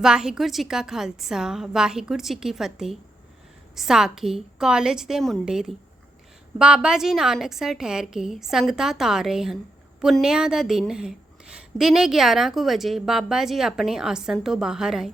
ਵਾਹਿਗੁਰੂ ਜੀ ਕਾ ਖਾਲਸਾ, ਵਾਹਿਗੁਰੂ ਜੀ ਕੀ ਫਤਿਹ। ਸਾਖੀ ਕਾਲਜ ਦੇ ਮੁੰਡੇ ਦੀ। ਬਾਬਾ ਜੀ ਨਾਨਕਸਰ ਠਹਿਰ ਕੇ ਸੰਗਤਾਂ ਤਾਰ ਰਹੇ ਹਨ। ਪੁੰਨਿਆ ਦਾ ਦਿਨ ਹੈ। ਦਿਨੇ 11 ਕੁ ਵਜੇ ਬਾਬਾ ਜੀ ਆਪਣੇ ਆਸਨ ਤੋਂ ਬਾਹਰ ਆਏ।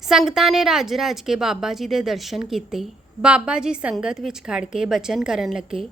ਸੰਗਤਾਂ ਨੇ ਰਾਜ ਰਾਜ ਕੇ ਬਾਬਾ ਜੀ ਦੇ ਦਰਸ਼ਨ ਕੀਤੇ। ਬਾਬਾ ਜੀ ਸੰਗਤ ਵਿੱਚ ਖੜ ਕੇ ਬਚਨ ਕਰਨ ਲੱਗੇ।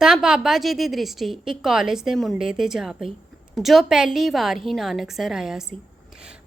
ਤਾਂ ਬਾਬਾ ਜੀ ਦੀ ਦ੍ਰਿਸ਼ਟੀ ਇੱਕ ਕਾਲਜ ਦੇ ਮੁੰਡੇ ਤੇ ਜਾ ਪਈ, ਜੋ ਪਹਿਲੀ ਵਾਰ ਹੀ ਨਾਨਕਸਰ ਆਇਆ ਸੀ।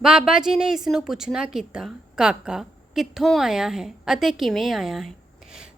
ਬਾਬਾ ਜੀ ਨੇ ਇਸ ਨੂੰ ਪੁੱਛਣਾ ਕੀਤਾ, ਕਾਕਾ, ਕਿੱਥੋਂ ਆਇਆ ਹੈ ਅਤੇ ਕਿਵੇਂ ਆਇਆ ਹੈ?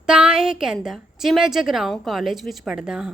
ਤਾਂ ਇਹ ਕਹਿੰਦਾ, ਜੀ ਮੈਂ ਜਗਰਾਉਂ ਕਾਲਜ ਵਿੱਚ ਪੜ੍ਹਦਾ ਹਾਂ।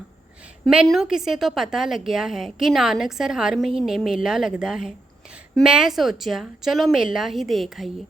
ਮੈਨੂੰ ਕਿਸੇ ਤੋਂ ਪਤਾ ਲੱਗਿਆ ਹੈ ਕਿ ਨਾਨਕ ਸਰ ਹਰ ਮਹੀਨੇ ਮੇਲਾ ਲੱਗਦਾ ਹੈ। ਮੈਂ ਸੋਚਿਆ, ਚਲੋ ਮੇਲਾ ਹੀ ਦੇਖ ਆਈਏ।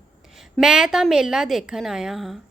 ਮੈਂ ਤਾਂ ਮੇਲਾ ਦੇਖਣ ਆਇਆ ਹਾਂ।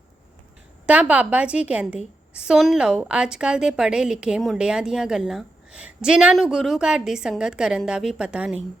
ਤਾਂ ਬਾਬਾ ਜੀ ਕਹਿੰਦੇ, ਸੁਣ ਲਓ ਅੱਜ ਕੱਲ ਦੇ ਪੜ੍ਹੇ ਲਿਖੇ ਮੁੰਡਿਆਂ ਦੀਆਂ ਗੱਲਾਂ, ਜਿਨ੍ਹਾਂ ਨੂੰ ਗੁਰੂ ਘਰ ਦੀ ਸੰਗਤ ਕਰਨ ਦਾ ਵੀ ਪਤਾ ਨਹੀਂ।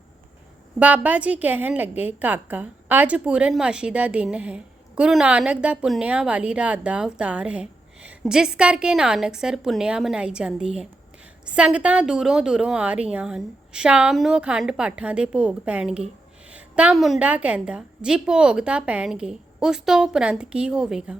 ਬਾਬਾ ਜੀ ਕਹਿਣ ਲੱਗੇ, ਕਾਕਾ, ਅੱਜ ਪੂਰਨਮਾਸ਼ੀ ਦਾ ਦਿਨ ਹੈ। ਗੁਰੂ ਨਾਨਕ ਦਾ ਪੁੰਨਿਆ ਵਾਲੀ ਰਾਤ ਦਾ ਅਵਤਾਰ ਹੈ, ਜਿਸ ਕਰਕੇ ਨਾਨਕ ਸਰ ਪੁੰਨਿਆ ਮਨਾਈ ਜਾਂਦੀ ਹੈ। ਸੰਗਤਾਂ ਦੂਰੋਂ ਦੂਰੋਂ ਆ ਰਹੀਆਂ ਹਨ। ਸ਼ਾਮ ਨੂੰ ਅਖੰਡ ਪਾਠਾਂ ਦੇ ਭੋਗ ਪੈਣਗੇ। ਤਾਂ ਮੁੰਡਾ ਕਹਿੰਦਾ, ਜੀ ਭੋਗ ਤਾਂ ਪੈਣਗੇ, ਉਸ ਤੋਂ ਉਪਰੰਤ ਕੀ ਹੋਵੇਗਾ?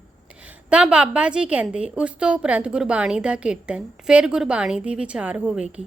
ਤਾਂ ਬਾਬਾ ਜੀ ਕਹਿੰਦੇ, ਉਸ ਤੋਂ ਉਪਰੰਤ ਗੁਰਬਾਣੀ ਦਾ ਕੀਰਤਨ, ਫਿਰ ਗੁਰਬਾਣੀ ਦੀ ਵਿਚਾਰ ਹੋਵੇਗੀ।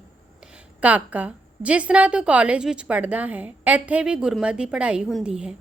ਕਾਕਾ ਜਿਸ ਤਰ੍ਹਾਂ ਤੂੰ ਕਾਲਜ ਵਿੱਚ ਪੜ੍ਹਦਾ ਹੈ, ਇੱਥੇ ਵੀ ਗੁਰਮਤ ਦੀ ਪੜ੍ਹਾਈ ਹੁੰਦੀ ਹੈ।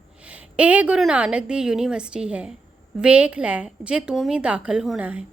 ਇਹ ਗੁਰੂ ਨਾਨਕ ਦੀ ਯੂਨੀਵਰਸਿਟੀ ਹੈ। ਵੇਖ ਲੈ ਜੇ ਤੂੰ ਵੀ ਦਾਖਲ ਹੋਣਾ ਹੈ।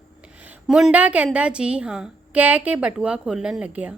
ਮੁੰਡਾ ਕਹਿੰਦਾ, ਜੀ ਹਾਂ, ਕਹਿ ਕੇ ਬਟੂਆ ਖੋਲਣ ਲੱਗਿਆ।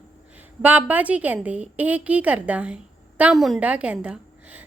ਬਾਬਾ ਜੀ ਕਹਿੰਦੇ, ਇਹ ਕੀ ਕਰਦਾ ਹੈ? ਤਾਂ ਮੁੰਡਾ ਕਹਿੰਦਾ,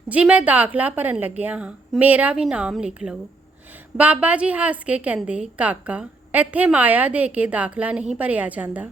ਜੀ ਮੈਂ ਦਾਖਲਾ ਭਰਨ ਲੱਗਿਆ ਹਾਂ, ਮੇਰਾ ਵੀ ਨਾਮ ਲਿਖ ਲਵੋ। ਬਾਬਾ ਜੀ ਹੱਸ ਕੇ ਕਹਿੰਦੇ, ਕਾਕਾ, ਇੱਥੇ ਮਾਇਆ ਦੇ ਕੇ ਦਾਖਲਾ ਨਹੀਂ ਭਰਿਆ ਜਾਂਦਾ।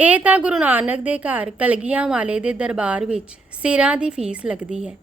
ਇਹ ਤਾਂ ਗੁਰੂ ਨਾਨਕ ਦੇ ਘਰ ਕਲਗੀਆਂ ਵਾਲੇ ਦੇ ਦਰਬਾਰ ਵਿੱਚ ਸਿਰਾਂ ਦੀ ਫੀਸ ਲੱਗਦੀ ਹੈ।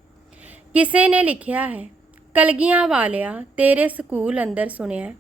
ਕਿਸੇ ਨੇ ਲਿਖਿਆ ਹੈ, ਕਲਗੀਆਂ ਵਾਲਿਆ, ਤੇਰੇ ਸਕੂਲ ਅੰਦਰ ਸੁਣਿਆ।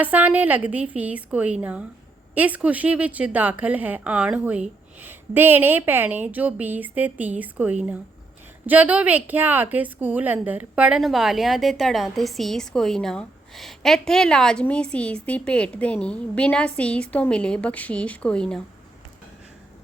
ਅਸਾਂ ਨੇ ਲੱਗਦੀ ਫੀਸ ਕੋਈ ਨਾ। ਇਸ ਖੁਸ਼ੀ ਵਿੱਚ ਦਾਖਲ ਹੈ ਆਣ ਹੋਏ। ਦੇਣੇ ਪੈਣੇ ਜੋ 20 ਤੇ 30 ਕੋਈ ਨਾ। ਜਦੋਂ ਵੇਖਿਆ ਆ ਕੇ ਸਕੂਲ ਅੰਦਰ ਪੜਨ ਵਾਲਿਆਂ ਦੇ ਧੜਾਂ ਤੇ ਸੀਸ ਕੋਈ ਨਾ, ਇੱਥੇ ਲਾਜ਼ਮੀ ਸੀਸ ਦੀ ਭੇਟ ਦੇਣੀ ਬਿਨਾਂ ਸੀਸ ਤੋਂ ਮਿਲੇ ਬਖਸ਼ੀਸ਼ ਕੋਈ ਨਾ।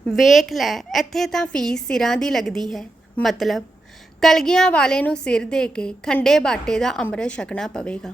ਵੇਖ ਲੈ, ਇੱਥੇ ਤਾਂ ਫੀਸ ਸਿਰਾਂ ਦੀ ਲੱਗਦੀ ਹੈ। ਮਤਲਬ, ਕਲਗੀਆਂ ਵਾਲੇ ਨੂੰ ਸਿਰ ਦੇ ਕੇ ਖੰਡੇ ਬਾਟੇ ਦਾ ਅੰਮ੍ਰਿਤ ਛਕਣਾ ਪਵੇਗਾ।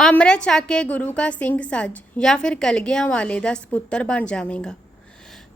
ਅੰਮ੍ਰਿਤ ਛਕ ਕੇ ਗੁਰੂ ਕਾ ਸਿੰਘ ਸੱਜ ਜਾਂ ਫਿਰ ਕਲਗੀਆਂ ਵਾਲੇ ਦਾ ਸਪੁੱਤਰ ਬਣ ਜਾਵੇਗਾ।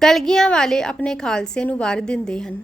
ਕਲਗੀਆਂ ਵਾਲੇ ਆਪਣੇ ਖਾਲਸੇ ਨੂੰ ਵਰ ਦਿੰਦੇ ਹਨ।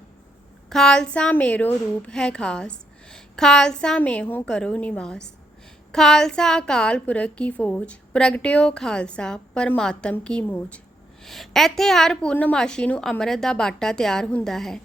ਖਾਲਸਾ ਮੇਰੋ ਰੂਪ ਹੈ ਖਾਸ, ਖਾਲਸਾ ਮੇਹੋ ਕਰੋ ਨਿਵਾਸ। ਖਾਲਸਾ ਅਕਾਲ ਪੁਰਖ ਕੀ ਫੌਜ, ਪ੍ਰਗਟਿਓ ਖਾਲਸਾ ਪਰਮਾਤਮ ਕੀ ਮੋਜ। ਇੱਥੇ ਹਰ ਪੂਰਨਮਾਸ਼ੀ ਨੂੰ ਅੰਮ੍ਰਿਤ ਦਾ ਬਾਟਾ ਤਿਆਰ ਹੁੰਦਾ ਹੈ।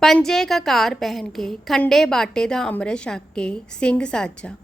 ਪੰਜੇ ਕਕਾਰ ਪਹਿਨ ਕੇ ਖੰਡੇ ਬਾਟੇ ਦਾ ਅੰਮ੍ਰਿਤ ਛਕ ਕੇ ਸਿੰਘ ਸਾਜਾ।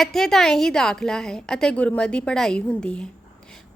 ਇੱਥੇ ਤਾਂ ਇਹੀ ਦਾਖਲਾ ਹੈ ਅਤੇ ਗੁਰਮਤਿ ਦੀ ਪੜ੍ਹਾਈ ਹੁੰਦੀ ਹੈ।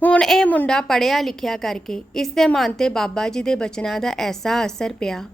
ਹੁਣ ਇਹ ਮੁੰਡਾ ਪੜਿਆ ਲਿਖਿਆ ਕਰਕੇ ਇਸ ਦੇ ਮਨ ਤੇ ਬਾਬਾ ਜੀ ਦੇ ਬਚਨਾਂ ਦਾ ਐਸਾ ਅਸਰ ਪਿਆ।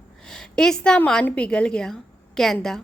ਇਸ ਦਾ ਮਨ ਪਿਗਲ ਗਿਆ, ਕਹਿੰਦਾ,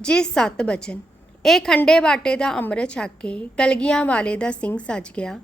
ਜੇ ਸਤ ਬਚਨ ਇਹ ਖੰਡੇ ਬਾਟੇ ਦਾ ਅੰਮ੍ਰਿਤ ਛਕ ਕੇ ਕਲਗੀਆਂ ਵਾਲੇ ਦਾ ਸਿੰਘ ਸੱਜ ਗਿਆ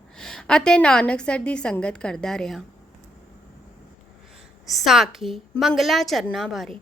ਅਤੇ ਨਾਨਕ ਸਰ ਦੀ ਸੰਗਤ ਕਰਦਾ ਰਿਹਾ। ਸਾਖੀ ਮੰਗਲਾ ਚਰਨਾਂ ਬਾਰੇ।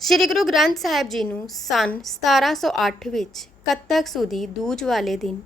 ਸ੍ਰੀ ਗੁਰੂ ਗ੍ਰੰਥ ਸਾਹਿਬ ਜੀ ਨੂੰ ਸਨ 1708 ਵਿੱਚ ਕੱਤਕ ਸੁਦੀ ਦੂਜ ਵਾਲੇ ਦਿਨ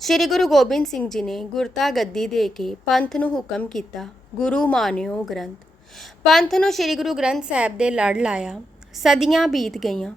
ਸ੍ਰੀ ਗੁਰੂ ਗੋਬਿੰਦ ਸਿੰਘ ਜੀ ਨੇ ਗੁਰਤਾ ਗੱਦੀ ਦੇ ਕੇ ਪੰਥ ਨੂੰ ਹੁਕਮ ਕੀਤਾ, ਗੁਰੂ ਮਾਨਿਓ ਗ੍ਰੰਥ। ਪੰਥ ਨੂੰ ਸ੍ਰੀ ਗੁਰੂ ਗ੍ਰੰਥ ਸਾਹਿਬ ਦੇ ਲੜ ਲਾਇਆ, ਸਦੀਆਂ ਬੀਤ ਗਈਆਂ।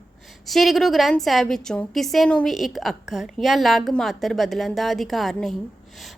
ਸ੍ਰੀ ਗੁਰੂ ਗ੍ਰੰਥ ਸਾਹਿਬ ਵਿੱਚੋਂ ਕਿਸੇ ਨੂੰ ਵੀ ਇੱਕ ਅੱਖਰ ਜਾਂ ਲੱਗ ਮਾਤਰ ਬਦਲਣ ਦਾ ਅਧਿਕਾਰ ਨਹੀਂ।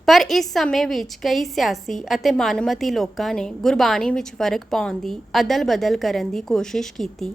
ਪਰ ਇਸ ਸਮੇਂ ਵਿੱਚ ਕਈ ਸਿਆਸੀ ਅਤੇ ਮਨਮਤੀ ਲੋਕਾਂ ਨੇ ਗੁਰਬਾਣੀ ਵਿੱਚ ਫ਼ਰਕ ਪਾਉਣ ਦੀ ਅਦਲ-ਬਦਲ ਕਰਨ ਦੀ ਕੋਸ਼ਿਸ਼ ਕੀਤੀ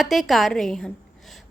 ਅਤੇ ਕਰ ਰਹੇ ਹਨ।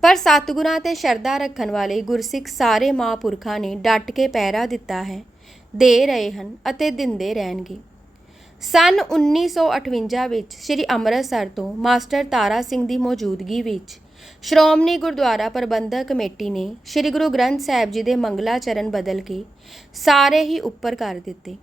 ਪਰ ਸਤਿਗੁਰਾਂ ਤੇ ਸ਼ਰਧਾ ਰੱਖਣ ਵਾਲੇ ਗੁਰਸਿੱਖ ਸਾਰੇ ਮਹਾਂਪੁਰਖਾਂ ਨੇ ਡਟ ਕੇ ਪਹਿਰਾ ਦਿੱਤਾ ਹੈ, ਦੇ ਰਹੇ ਹਨ ਅਤੇ ਦਿੰਦੇ ਰਹਿਣਗੇ। ਸਨ 1958 ਵਿੱਚ ਸ੍ਰੀ ਅੰਮ੍ਰਿਤਸਰ ਤੋਂ ਮਾਸਟਰ ਤਾਰਾ ਸਿੰਘ ਦੀ ਮੌਜੂਦਗੀ ਵਿੱਚ ਸ਼੍ਰੋਮਣੀ ਗੁਰਦੁਆਰਾ ਪ੍ਰਬੰਧਕ ਕਮੇਟੀ ਨੇ ਸ੍ਰੀ ਗੁਰੂ ਗ੍ਰੰਥ ਸਾਹਿਬ ਜੀ ਦੇ ਮੰਗਲਾ ਚਰਨ ਬਦਲ ਕੇ ਸਾਰੇ ਹੀ ਉੱਪਰ ਕਰ ਦਿੱਤੇ।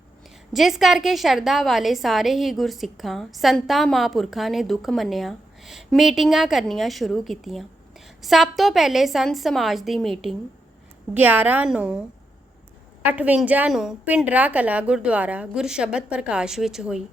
ਜਿਸ ਕਰਕੇ ਸ਼ਰਧਾ ਵਾਲੇ ਸਾਰੇ ਹੀ ਗੁਰਸਿੱਖਾਂ, ਸੰਤਾਂ, ਮਹਾਂਪੁਰਖਾਂ ਨੇ ਦੁੱਖ ਮੰਨਿਆ, ਮੀਟਿੰਗਾਂ ਕਰਨੀਆਂ ਸ਼ੁਰੂ ਕੀਤੀਆਂ। ਸਭ ਤੋਂ ਪਹਿਲੇ ਸੰਤ ਸਮਾਜ ਦੀ ਮੀਟਿੰਗ 11 9 58 ਨੂੰ ਪਿੰਡਰਾ ਕਲਾ ਗੁਰਦੁਆਰਾ ਗੁਰਸ਼ਬਦ ਪ੍ਰਕਾਸ਼ ਵਿੱਚ ਹੋਈ।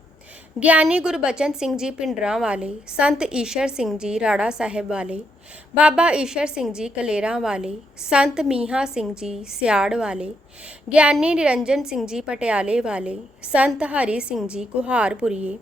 ਗਿਆਨੀ ਗੁਰਬਚਨ ਸਿੰਘ ਜੀ ਪਿੰਡਰਾਂ ਵਾਲੇ, ਸੰਤ ਈਸ਼ਰ ਸਿੰਘ ਜੀ ਰਾੜਾ ਸਾਹਿਬ ਵਾਲੇ, ਬਾਬਾ ਈਸ਼ਰ ਸਿੰਘ ਜੀ ਕਲੇਰਾਂ ਵਾਲੇ, ਸੰਤ ਮੀਹਾ ਸਿੰਘ ਜੀ ਸਿਆੜ ਵਾਲੇ, ਗਿਆਨੀ ਨਿਰੰਜਨ ਸਿੰਘ ਜੀ ਪਟਿਆਲੇ ਵਾਲੇ, ਸੰਤ ਹਰੀ ਸਿੰਘ ਜੀ ਕੁਹਾਰਪੁਰੀਏ,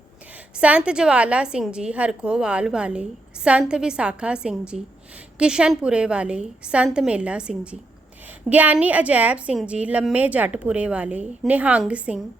ਸੰਤ ਜਵਾਲਾ ਸਿੰਘ ਜੀ ਹਰਖੋਵਾਲ ਵਾਲੇ, ਸੰਤ ਵਿਸਾਖਾ ਸਿੰਘ ਜੀ ਕਿਸ਼ਨਪੁਰੇ ਵਾਲੇ, ਸੰਤ ਮੇਲਾ ਸਿੰਘ ਜੀ। ਗਿਆਨੀ ਅਜੈਬ ਸਿੰਘ ਜੀ ਲੰਮੇ ਜੱਟਪੁਰੇ ਵਾਲੇ, ਨਿਹੰਗ ਸਿੰਘ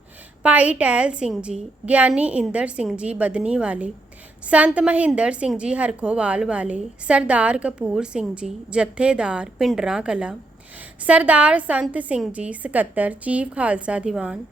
ਭਾਈ ਟਹਿਲ ਸਿੰਘ ਜੀ, ਗਿਆਨੀ ਇੰਦਰ ਸਿੰਘ ਜੀ ਬਦਨੀ ਵਾਲੇ, ਸੰਤ ਮਹਿੰਦਰ ਸਿੰਘ ਜੀ ਹਰਖੋਵਾਲ ਵਾਲੇ, ਸਰਦਾਰ ਕਪੂਰ ਸਿੰਘ ਜੀ ਜਥੇਦਾਰ ਪਿੰਡਰਾ ਕਲਾ, ਸਰਦਾਰ ਸੰਤ ਸਿੰਘ ਜੀ ਸਕੱਤਰ ਚੀਫ ਖਾਲਸਾ ਦੀਵਾਨ,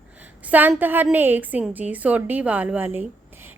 ਸੰਤ ਹਰਨੇਕ ਸਿੰਘ ਜੀ ਸੋਢੀਵਾਲ ਵਾਲੇ,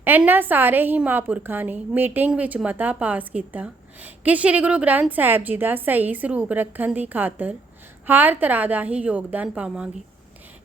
ਇਹਨਾਂ ਸਾਰੇ ਹੀ ਮਹਾਂਪੁਰਖਾਂ ਨੇ ਮੀਟਿੰਗ ਵਿੱਚ ਮਤਾ ਪਾਸ ਕੀਤਾ ਕਿ ਸ੍ਰੀ ਗੁਰੂ ਗ੍ਰੰਥ ਸਾਹਿਬ ਜੀ ਦਾ ਸਹੀ ਸਰੂਪ ਰੱਖਣ ਦੀ ਖਾਤਰ ਹਰ ਤਰ੍ਹਾਂ ਦਾ ਹੀ ਯੋਗਦਾਨ ਪਾਵਾਂਗੇ।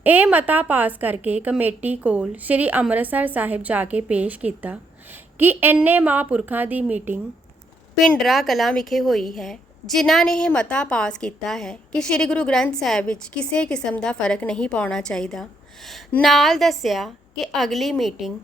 ਇਹ ਮਤਾ ਪਾਸ ਕਰਕੇ ਕਮੇਟੀ ਕੋਲ ਸ੍ਰੀ ਅੰਮ੍ਰਿਤਸਰ ਸਾਹਿਬ ਜਾ ਕੇ ਪੇਸ਼ ਕੀਤਾ ਕਿ ਇੰਨੇ ਮਹਾਂਪੁਰਖਾਂ ਦੀ ਮੀਟਿੰਗ ਪਿੰਡਰਾ ਕਲਾਂ ਵਿਖੇ ਹੋਈ ਹੈ, ਜਿਨ੍ਹਾਂ ਨੇ ਇਹ ਮਤਾ ਪਾਸ ਕੀਤਾ ਹੈ ਕਿ ਸ੍ਰੀ ਗੁਰੂ ਗ੍ਰੰਥ ਸਾਹਿਬ ਵਿੱਚ ਕਿਸੇ ਕਿਸਮ ਦਾ ਫ਼ਰਕ ਨਹੀਂ ਪਾਉਣਾ ਚਾਹੀਦਾ। ਨਾਲ ਦੱਸਿਆ ਕਿ ਅਗਲੀ ਮੀਟਿੰਗ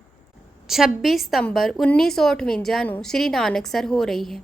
26 ਸਤੰਬਰ 1958 ਨੂੰ ਸ੍ਰੀ ਨਾਨਕਸਰ ਹੋ ਰਹੀ ਹੈ।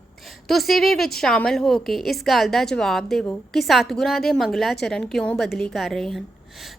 ਤੁਸੀਂ ਵੀ ਵਿੱਚ ਸ਼ਾਮਲ ਹੋ ਕੇ ਇਸ ਗੱਲ ਦਾ ਜਵਾਬ ਦੇਵੋ ਕਿ ਸਤਿਗੁਰਾਂ ਦੇ ਮੰਗਲਾਚਰਨ ਕਿਉਂ ਬਦਲੀ ਕਰ ਰਹੇ ਹਨ।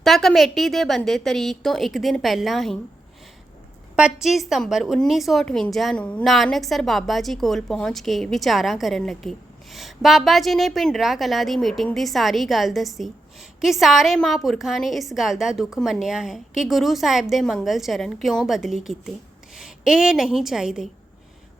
ਤਾਂ ਕਮੇਟੀ ਦੇ ਬੰਦੇ ਤਰੀਕ ਤੋਂ ਇੱਕ ਦਿਨ ਪਹਿਲਾਂ ਹੀ 25 ਸਤੰਬਰ 1958 ਨੂੰ ਨਾਨਕਸਰ ਬਾਬਾ ਜੀ ਕੋਲ ਪਹੁੰਚ ਕੇ ਵਿਚਾਰਾਂ ਕਰਨ ਲੱਗੇ। ਬਾਬਾ ਜੀ ਨੇ ਭਿੰਡਰਾ ਕਲਾ ਦੀ ਮੀਟਿੰਗ ਦੀ ਸਾਰੀ ਗੱਲ ਦੱਸੀ ਕਿ ਸਾਰੇ ਮਹਾਂਪੁਰਖਾਂ ਨੇ ਇਸ ਗੱਲ ਦਾ ਦੁੱਖ ਮੰਨਿਆ ਹੈ ਕਿ ਗੁਰੂ ਸਾਹਿਬ ਦੇ ਮੰਗਲ ਚਰਨ ਕਿਉਂ ਬਦਲੀ ਕੀਤੇ। ਇਹ ਨਹੀਂ ਚਾਹੀਦੇ।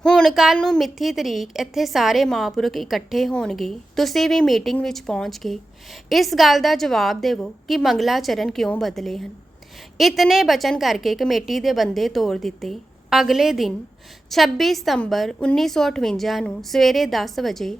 ਹੁਣ ਕੱਲ ਨੂੰ ਮਿੱਥੀ ਤਰੀਕ, ਇੱਥੇ ਸਾਰੇ ਮਹਾਂਪੁਰਖ ਇਕੱਠੇ ਹੋਣਗੇ। ਤੁਸੀਂ ਵੀ ਮੀਟਿੰਗ ਵਿੱਚ ਪਹੁੰਚ ਕੇ ਇਸ ਗੱਲ ਦਾ ਜਵਾਬ ਦੇਵੋ ਕਿ ਮੰਗਲਾ ਚਰਨ ਕਿਉਂ ਬਦਲੇ ਹਨ। ਇਤਨੇ ਬਚਨ ਕਰਕੇ ਕਮੇਟੀ ਦੇ ਬੰਦੇ ਤੋੜ ਦਿੱਤੇ। ਅਗਲੇ ਦਿਨ 26 ਸਤੰਬਰ 1958 ਨੂੰ ਸਵੇਰੇ 10 ਵਜੇ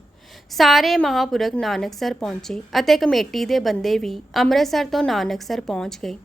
ਸਾਰੇ ਮਹਾਂਪੁਰਖ ਨਾਨਕਸਰ ਪਹੁੰਚੇ ਅਤੇ ਕਮੇਟੀ ਦੇ ਬੰਦੇ ਵੀ ਅੰਮ੍ਰਿਤਸਰ ਤੋਂ ਨਾਨਕਸਰ ਪਹੁੰਚ ਗਏ।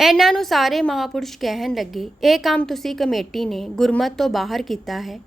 ਇਹਨਾਂ ਨੂੰ ਸਾਰੇ ਮਹਾਂਪੁਰਸ਼ ਕਹਿਣ ਲੱਗੇ, ਇਹ ਕੰਮ ਤੁਸੀਂ ਕਮੇਟੀ ਨੇ ਗੁਰਮਤ ਤੋਂ ਬਾਹਰ ਕੀਤਾ ਹੈ।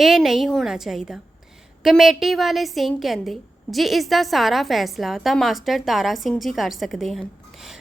ਇਹ ਨਹੀਂ ਹੋਣਾ ਚਾਹੀਦਾ। ਕਮੇਟੀ ਵਾਲੇ ਸਿੰਘ ਕਹਿੰਦੇ, ਜੀ ਇਸ ਦਾ ਸਾਰਾ ਫੈਸਲਾ ਤਾਂ ਮਾਸਟਰ ਤਾਰਾ ਸਿੰਘ ਜੀ ਕਰ ਸਕਦੇ ਹਨ,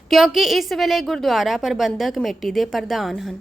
ਕਿਉਂਕਿ ਇਸ ਵੇਲੇ ਗੁਰਦੁਆਰਾ ਪ੍ਰਬੰਧਕ ਕਮੇਟੀ ਦੇ ਪ੍ਰਧਾਨ ਹਨ।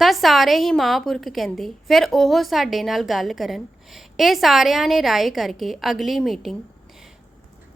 ਤਾਂ ਸਾਰੇ ਹੀ ਮਹਾਂਪੁਰਖ ਕਹਿੰਦੇ, ਫਿਰ ਉਹ ਸਾਡੇ ਨਾਲ ਗੱਲ ਕਰਨ। ਇਹ ਸਾਰਿਆਂ ਨੇ ਰਾਏ ਕਰਕੇ ਅਗਲੀ ਮੀਟਿੰਗ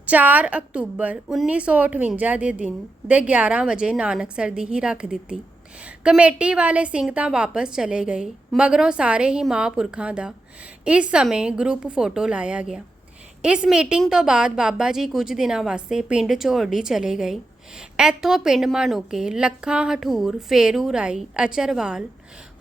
ਚਾਰ ਅਕਤੂਬਰ 1958 ਦੇ ਦਿਨ ਦੇ 11 ਵਜੇ ਨਾਨਕਸਰ ਦੀ ਹੀ ਰੱਖ ਦਿੱਤੀ। ਕਮੇਟੀ ਵਾਲੇ ਸਿੰਘ ਤਾਂ ਵਾਪਸ ਚਲੇ ਗਏ, ਮਗਰੋਂ ਸਾਰੇ ਹੀ ਮਹਾਂਪੁਰਖਾਂ ਦਾ ਇਸ ਸਮੇਂ ਗਰੁੱਪ ਫੋਟੋ ਲਾਇਆ ਗਿਆ। ਇਸ ਮੀਟਿੰਗ ਤੋਂ ਬਾਅਦ ਬਾਬਾ ਜੀ ਕੁਝ ਦਿਨਾਂ ਵਾਸਤੇ ਪਿੰਡ ਝੋੜਡੀ ਚਲੇ ਗਏ। ਇੱਥੋਂ ਪਿੰਡ ਮਾਨੋਕੇ ਲੱਖਾਂ ਹਠੂਰ, ਫੇਰੂ ਰਾਈ, ਅਚਰਵਾਲ,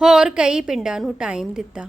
ਹੋਰ ਕਈ ਪਿੰਡਾਂ ਨੂੰ ਟਾਈਮ ਦਿੱਤਾ।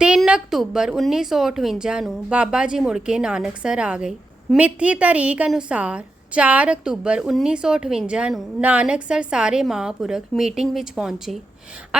3 ਅਕਤੂਬਰ 1958 ਨੂੰ ਬਾਬਾ ਜੀ ਮੁੜ ਕੇ ਨਾਨਕਸਰ ਆ ਗਏ। ਮਿੱਥੀ ਤਾਰੀਖ ਅਨੁਸਾਰ 4 ਅਕਤੂਬਰ 1958 ਨੂੰ ਨਾਨਕਸਰ ਸਾਰੇ ਮਹਾਂਪੁਰਖ ਮੀਟਿੰਗ ਵਿੱਚ ਪਹੁੰਚੇ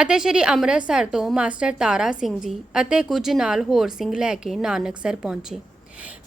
ਅਤੇ ਸ੍ਰੀ ਅੰਮ੍ਰਿਤਸਰ ਤੋਂ ਮਾਸਟਰ ਤਾਰਾ ਸਿੰਘ ਜੀ ਅਤੇ ਕੁਝ ਨਾਲ ਹੋਰ ਸਿੰਘ ਲੈ ਕੇ ਨਾਨਕਸਰ ਪਹੁੰਚੇ।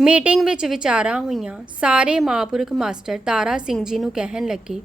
ਮੀਟਿੰਗ ਵਿੱਚ ਵਿਚਾਰਾਂ ਹੋਈਆਂ, ਸਾਰੇ ਮਹਾਂਪੁਰਖ ਮਾਸਟਰ ਤਾਰਾ ਸਿੰਘ ਜੀ ਨੂੰ ਕਹਿਣ ਲੱਗੇ,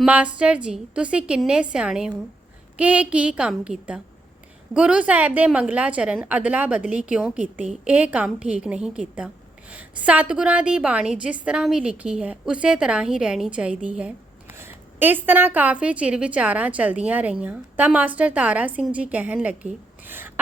ਮਾਸਟਰ ਜੀ, ਤੁਸੀਂ ਕਿੰਨੇ ਸਿਆਣੇ ਹੋ? ਕਿ ਇਹ ਕੀ ਕੰਮ ਕੀਤਾ? ਗੁਰੂ ਸਾਹਿਬ ਦੇ ਮੰਗਲਾਚਰਨ ਅਦਲਾ ਬਦਲੀ ਕਿਉਂ ਕੀਤੇ? ਇਹ ਕੰਮ ਠੀਕ ਨਹੀਂ ਕੀਤਾ। ਸਤਿਗੁਰਾਂ ਦੀ ਬਾਣੀ ਜਿਸ ਤਰ੍ਹਾਂ ਵੀ ਲਿਖੀ ਹੈ, ਉਸੇ ਤਰ੍ਹਾਂ ਹੀ ਰਹਿਣੀ ਚਾਹੀਦੀ ਹੈ। ਇਸ ਤਰ੍ਹਾਂ ਕਾਫੀ ਚਿਰ ਵਿਚਾਰਾਂ ਚਲਦੀਆਂ ਰਹੀਆਂ, ਤਾਂ ਮਾਸਟਰ ਤਾਰਾ ਸਿੰਘ ਜੀ ਕਹਿਣ ਲੱਗੇ,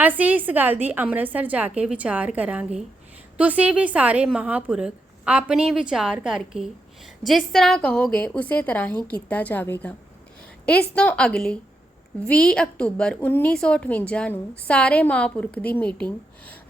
ਅਸੀਂ ਇਸ ਗੱਲ ਦੀ ਅੰਮ੍ਰਿਤਸਰ ਜਾ ਕੇ ਵਿਚਾਰ ਕਰਾਂਗੇ। ਤੁਸੀਂ ਵੀ ਸਾਰੇ ਮਹਾਪੁਰਖ ਆਪਣੇ ਵਿਚਾਰ ਕਰਕੇ ਜਿਸ ਤਰ੍ਹਾਂ ਕਹੋਗੇ, ਉਸੇ ਤਰ੍ਹਾਂ ਹੀ ਕੀਤਾ ਜਾਵੇਗਾ। ਇਸ ਤੋਂ ਅਗਲੀ 20 ਅਕਤੂਬਰ 1958 ਨੂੰ ਸਾਰੇ ਮਹਾਂਪੁਰਖ ਦੀ ਮੀਟਿੰਗ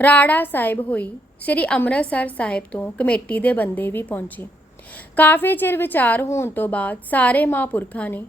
ਰਾੜਾ ਸਾਹਿਬ ਹੋਈ। ਸ੍ਰੀ ਅੰਮ੍ਰਿਤਸਰ ਸਾਹਿਬ ਤੋਂ ਕਮੇਟੀ ਦੇ ਬੰਦੇ ਵੀ ਪਹੁੰਚੇ। ਕਾਫੀ ਚਿਰ ਵਿਚਾਰ ਹੋਣ ਤੋਂ ਬਾਅਦ ਸਾਰੇ ਮਹਾਂਪੁਰਖਾਂ ਨੇ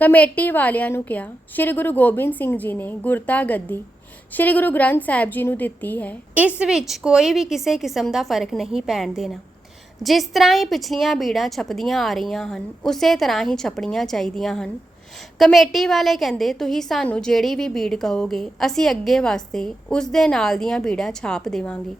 ਕਮੇਟੀ ਵਾਲਿਆਂ ਨੂੰ ਕਿਹਾ, ਸ੍ਰੀ ਗੁਰੂ ਗੋਬਿੰਦ ਸਿੰਘ ਜੀ ਨੇ ਗੁਰਤਾ ਗੱਦੀ ਸ੍ਰੀ ਗੁਰੂ ਗ੍ਰੰਥ ਸਾਹਿਬ ਜੀ ਨੂੰ ਦਿੱਤੀ ਹੈ। ਇਸ ਵਿੱਚ ਕੋਈ ਵੀ ਕਿਸੇ ਕਿਸਮ ਦਾ ਫ਼ਰਕ ਨਹੀਂ ਪੈਣ ਦੇਣਾ। ਜਿਸ ਤਰ੍ਹਾਂ ਹੀ ਪਿਛਲੀਆਂ ਬੀੜਾਂ ਛਪਦੀਆਂ ਆ ਰਹੀਆਂ ਹਨ, ਉਸੇ ਤਰ੍ਹਾਂ ਹੀ ਛਪਣੀਆਂ ਚਾਹੀਦੀਆਂ ਹਨ। ਕਮੇਟੀ ਵਾਲੇ ਕਹਿੰਦੇ, ਤੁਸੀਂ ਸਾਨੂੰ ਜਿਹੜੀ ਵੀ ਬੀੜ ਕਹੋਗੇ, ਅਸੀਂ ਅੱਗੇ ਵਾਸਤੇ ਉਸ ਦੇ ਨਾਲ ਦੀਆਂ ਬੀੜਾਂ ਛਾਪ ਦੇਵਾਂਗੇ।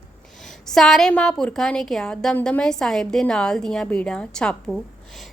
ਸਾਰੇ ਮਹਾਂਪੁਰਖਾਂ ਨੇ ਕਿਹਾ, ਦਮਦਮੇ ਸਾਹਿਬ ਦੇ ਨਾਲ ਦੀਆਂ ਬੀੜਾਂ ਛਾਪੋ।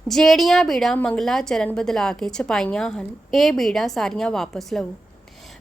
ਜਿਹੜੀਆਂ ਬੀੜਾਂ ਮੰਗਲਾ ਚਰਨ ਬਦਲਾ ਕੇ ਛਪਾਈਆਂ ਹਨ, ਇਹ ਬੀੜਾਂ ਸਾਰੀਆਂ ਵਾਪਸ ਲਵੋ।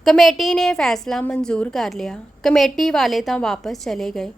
ਕਮੇਟੀ ਨੇ ਫੈਸਲਾ ਮਨਜ਼ੂਰ ਕਰ ਲਿਆ। ਕਮੇਟੀ ਵਾਲੇ ਤਾਂ ਵਾਪਸ ਚਲੇ ਗਏ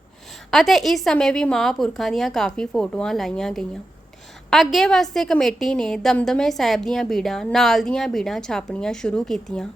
ਅਤੇ ਇਸ ਸਮੇਂ ਵੀ ਮਹਾਂਪੁਰਖਾਂ ਦੀਆਂ ਕਾਫੀ ਫੋਟੋਆਂ ਲਾਈਆਂ ਗਈਆਂ। ਅੱਗੇ ਵਾਸਤੇ ਕਮੇਟੀ ਨੇ ਦਮਦਮੇ ਸਾਹਿਬ ਦੀਆਂ ਬੀੜਾਂ, ਨਾਲ ਦੀਆਂ ਬੀੜਾਂ ਛਾਪਣੀਆਂ ਸ਼ੁਰੂ ਕੀਤੀਆਂ,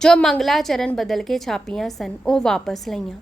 ਜੋ ਮੰਗਲਾ ਚਰਨ ਬਦਲ ਕੇ ਛਾਪੀਆਂ ਸਨ, ਉਹ ਵਾਪਸ ਲਈਆਂ।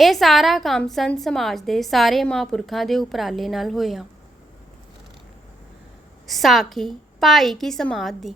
ਇਹ ਸਾਰਾ ਕੰਮ ਸੰਤ ਸਮਾਜ ਦੇ ਸਾਰੇ ਮਹਾਂਪੁਰਖਾਂ ਦੇ ਉਪਰਾਲੇ ਨਾਲ ਹੋਇਆ। ਸਾਖੀ ਭਾਈ ਕੀ ਸਮਾਧ ਦੀ।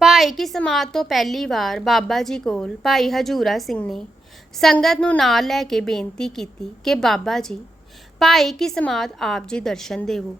ਭਾਈ ਕੀ ਸਮਾਧ ਤੋਂ ਪਹਿਲੀ ਵਾਰ ਬਾਬਾ ਜੀ ਕੋਲ ਭਾਈ ਹਜੂਰਾ ਸਿੰਘ ਨੇ ਸੰਗਤ ਨੂੰ ਨਾਲ ਲੈ ਕੇ ਬੇਨਤੀ ਕੀਤੀ ਕਿ ਬਾਬਾ ਜੀ, ਭਾਈ ਕੀ ਸਮਾਦ ਆਪ ਜੀ ਦਰਸ਼ਨ ਦੇਵੋ।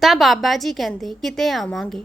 ਤਾਂ ਬਾਬਾ ਜੀ ਕਹਿੰਦੇ, ਕਿਤੇ ਆਵਾਂਗੇ।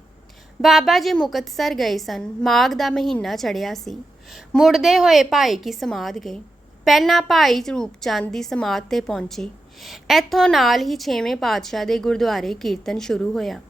ਬਾਬਾ ਜੀ ਮੁਕਤਸਰ ਗਏ ਸਨ। ਮਾਘ ਦਾ ਮਹੀਨਾ ਚੜਿਆ ਸੀ। ਮੁੜਦੇ ਹੋਏ ਭਾਈ ਕੀ ਸਮਾਧ ਗਏ। ਪਹਿਲਾਂ ਭਾਈ ਰੂਪ ਚੰਦ ਦੀ ਸਮਾਧ ਤੇ ਪਹੁੰਚੇ। ਇੱਥੋਂ ਨਾਲ ਹੀ 6ਵੇਂ ਪਾਤਸ਼ਾਹ ਦੇ ਗੁਰਦੁਆਰੇ ਕੀਰਤਨ ਸ਼ੁਰੂ ਹੋਇਆ।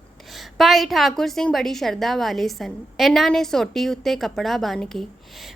ਭਾਈ ਠਾਕੁਰ ਸਿੰਘ ਬੜੀ ਸ਼ਰਧਾ ਵਾਲੇ ਸਨ। ਇਹਨਾਂ ਨੇ ਸੋਟੀ ਉੱਤੇ ਕਪੜਾ ਬੰਨ੍ਹ ਕੇ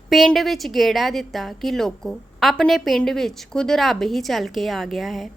ਪਿੰਡ ਵਿੱਚ ਗੇੜਾ ਦਿੱਤਾ ਕਿ, ਲੋਕੋ, ਆਪਣੇ ਪਿੰਡ ਵਿੱਚ ਖੁਦ ਰੱਬ ਹੀ ਚੱਲ ਕੇ ਆ ਗਿਆ ਹੈ।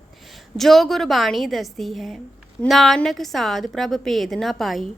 ਜੋ ਗੁਰਬਾਣੀ ਦੱਸਦੀ ਹੈ, ਨਾਨਕ ਸਾਧ ਪ੍ਰਭ ਭੇਦ ਨਾ ਪਾਈ,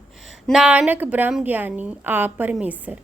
ਨਾਨਕ ਬ੍ਰਹਮ ਗਿਆਨੀ ਆਪ ਪਰਮੇਸ਼ਰ।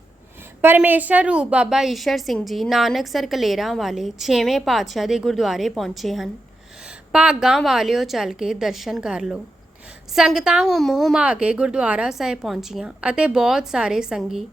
ਪਰਮੇਸ਼ਰ ਰੂਪ ਬਾਬਾ ਈਸ਼ਰ ਸਿੰਘ ਜੀ ਨਾਨਕਸਰ ਕਲੇਰਾਂ ਵਾਲੇ 6ਵੇਂ ਪਾਤਸ਼ਾਹ ਦੇ ਗੁਰਦੁਆਰੇ ਪਹੁੰਚੇ ਹਨ। ਭਾਗਾਂ ਵਾਲਿਓ ਚੱਲ ਕੇ ਦਰਸ਼ਨ ਕਰ ਲਓ। ਸੰਗਤਾਂ ਹੁਮ ਆ ਕੇ ਗੁਰਦੁਆਰਾ ਸਾਹਿਬ ਪਹੁੰਚੀਆਂ ਅਤੇ ਬਹੁਤ ਸਾਰੇ ਸੰਗੀ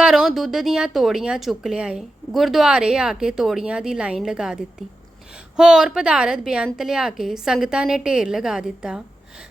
ਘਰੋਂ ਦੁੱਧ ਦੀਆਂ ਤੋੜੀਆਂ ਚੁੱਕ ਲਿਆਏ। ਗੁਰਦੁਆਰੇ ਆ ਕੇ ਤੋੜੀਆਂ ਦੀ ਲਾਈਨ ਲਗਾ ਦਿੱਤੀ। ਹੋਰ ਪਦਾਰਥ ਬੇਅੰਤ ਲਿਆ ਕੇ ਸੰਗਤਾਂ ਨੇ ਢੇਰ ਲਗਾ ਦਿੱਤਾ।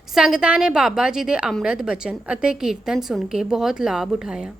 ਸੰਗਤਾਂ ਨੇ ਬਾਬਾ ਜੀ ਦੇ ਅੰਮ੍ਰਿਤ ਬਚਨ ਅਤੇ ਕੀਰਤਨ ਸੁਣ ਕੇ ਬਹੁਤ ਲਾਭ ਉਠਾਇਆ।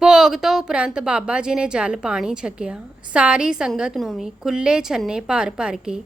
ਭੋਗ ਤੋਂ ਉਪਰੰਤ ਬਾਬਾ ਜੀ ਨੇ ਜਲ ਪਾਣੀ ਛਕਿਆ। ਸਾਰੀ ਸੰਗਤ ਨੂੰ ਵੀ ਖੁੱਲੇ ਛੰਨੇ ਭਰ ਭਰ ਕੇ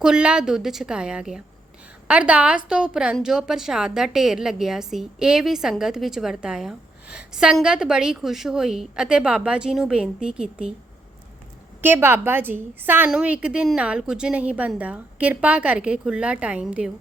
ਖੁੱਲਾ ਦੁੱਧ ਛਕਾਇਆ ਗਿਆ। ਅਰਦਾਸ ਤੋਂ ਉਪਰੰਤ ਜੋ ਪ੍ਰਸ਼ਾਦ ਦਾ ਢੇਰ ਲੱਗਿਆ ਸੀ, ਇਹ ਵੀ ਸੰਗਤ ਵਿੱਚ ਵਰਤਾਇਆ। ਸੰਗਤ ਬੜੀ ਖੁਸ਼ ਹੋਈ ਅਤੇ ਬਾਬਾ ਜੀ ਨੂੰ ਬੇਨਤੀ ਕੀਤੀ ਕਿ ਬਾਬਾ ਜੀ, ਸਾਨੂੰ ਇੱਕ ਦਿਨ ਨਾਲ ਕੁਝ ਨਹੀਂ ਬੰਦਾ ਕਿਰਪਾ ਕਰਕੇ ਖੁੱਲਾ ਟਾਈਮ ਦਿਓ।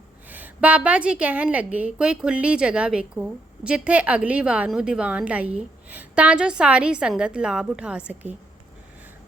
ਬਾਬਾ ਜੀ ਕਹਿਣ ਲੱਗੇ, ਕੋਈ ਖੁੱਲੀ ਜਗ੍ਹਾ ਵੇਖੋ। ਜਿੱਥੇ ਅਗਲੀ ਵਾਰ ਨੂੰ ਦੀਵਾਨ ਲਾਈਏ, ਤਾਂ ਜੋ ਸਾਰੀ ਸੰਗਤ ਲਾਭ ਉਠਾ ਸਕੇ।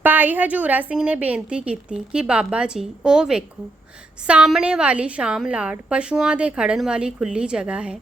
ਭਾਈ ਹਜੂਰਾ ਸਿੰਘ ਨੇ ਬੇਨਤੀ ਕੀਤੀ ਕਿ ਬਾਬਾ ਜੀ, ਉਹ ਵੇਖੋ, ਸਾਹਮਣੇ ਵਾਲੀ ਸ਼ਾਮ ਲਾਟ ਪਸ਼ੂਆਂ ਦੇ ਖੜਨ ਵਾਲੀ ਖੁੱਲੀ ਜਗ੍ਹਾ ਹੈ।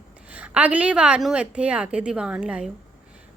ਅਗਲੀ ਵਾਰ ਨੂੰ ਇੱਥੇ ਆ ਕੇ ਦੀਵਾਨ ਲਾਇਓ।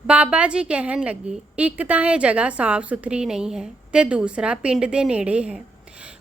ਬਾਬਾ ਜੀ ਕਹਿਣ ਲੱਗੇ, ਇੱਕ ਤਾਂ ਇਹ ਜਗ੍ਹਾ ਸਾਫ਼ ਸੁਥਰੀ ਨਹੀਂ ਹੈ ਤੇ ਦੂਸਰਾ ਪਿੰਡ ਦੇ ਨੇੜੇ ਹੈ।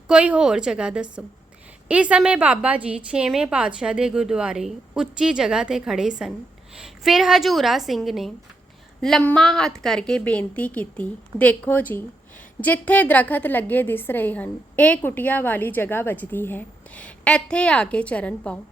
ਕੋਈ ਹੋਰ ਜਗ੍ਹਾ ਦੱਸੋ। ਇਸ ਸਮੇਂ ਬਾਬਾ ਜੀ 6ਵੇਂ ਪਾਤਸ਼ਾਹ ਦੇ ਗੁਰਦੁਆਰੇ ਉੱਚੀ ਜਗ੍ਹਾ ਤੇ ਖੜੇ ਸਨ। ਫਿਰ ਹਜੂਰਾ ਸਿੰਘ ਨੇ ਲੰਮਾ ਹੱਥ ਕਰਕੇ ਬੇਨਤੀ ਕੀਤੀ, ਦੇਖੋ ਜੀ, ਜਿੱਥੇ ਦਰਖਤ ਲੱਗੇ ਦਿਸ ਰਹੇ ਹਨ, ਇਹ ਕੁਟੀਆ ਵਾਲੀ ਜਗ੍ਹਾ ਵੱਜਦੀ ਹੈ। ਇੱਥੇ ਆ ਕੇ ਚਰਨ ਪਾਓ।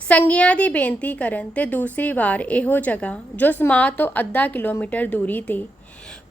ਸੰਗੀਆਂ ਦੀ ਬੇਨਤੀ ਕਰਨ ਤੇ ਦੂਸਰੀ ਵਾਰ ਇਹੋ ਜਗ੍ਹਾ, ਜੋ ਸਮਾ ਤੋਂ ਅੱਧਾ ਕਿਲੋਮੀਟਰ ਦੂਰੀ ਤੇ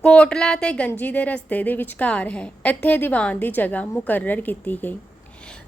ਕੋਟਲਾ ਤੇ ਗੰਜੀ ਦੇ ਰਸਤੇ ਦੇ ਵਿਚਕਾਰ ਹੈ, ਇੱਥੇ ਦੀਵਾਨ ਦੀ ਜਗ੍ਹਾ ਮੁਕਰਰ ਕੀਤੀ ਗਈ।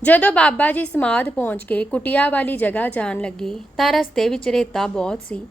ਜਦੋਂ ਬਾਬਾ ਜੀ ਸਮਾਧ ਪਹੁੰਚ ਕੇ ਕੁਟਿਆ ਵਾਲੀ ਜਗ੍ਹਾ ਜਾਣ ਲੱਗੇ ਤਾਂ ਰਸਤੇ ਵਿੱਚ ਰੇਤਾ ਬਹੁਤ ਸੀ।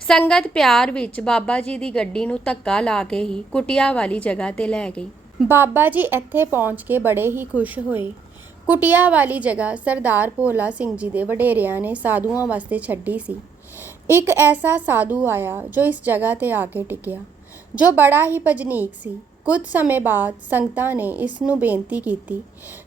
ਸੰਗਤ ਪਿਆਰ ਵਿੱਚ ਬਾਬਾ ਜੀ ਦੀ ਗੱਡੀ ਨੂੰ ਧੱਕਾ ਲਾ ਕੇ ਹੀ ਕੁਟਿਆ ਵਾਲੀ ਜਗ੍ਹਾ ਤੇ ਲੈ ਗਈ। ਬਾਬਾ ਜੀ ਇੱਥੇ ਪਹੁੰਚ ਕੇ ਬੜੇ ਹੀ ਖੁਸ਼ ਹੋਏ। ਕੁਟਿਆ ਵਾਲੀ ਜਗ੍ਹਾ ਸਰਦਾਰ ਭੋਲਾ ਸਿੰਘ ਜੀ ਦੇ ਵਡੇਰਿਆਂ ਨੇ ਸਾਧੂਆਂ ਵਾਸਤੇ ਛੱਡੀ ਸੀ। ਇੱਕ ਐਸਾ ਸਾਧੂ ਆਇਆ ਜੋ ਇਸ ਜਗ੍ਹਾ ਤੇ ਆ ਕੇ ਟਿਕਿਆ, ਜੋ ਬੜਾ ਹੀ ਭਜਨੀਕ ਸੀ। ਕੁਝ ਸਮੇਂ ਬਾਅਦ ਸੰਗਤਾਂ ਨੇ ਇਸ ਨੂੰ ਬੇਨਤੀ ਕੀਤੀ,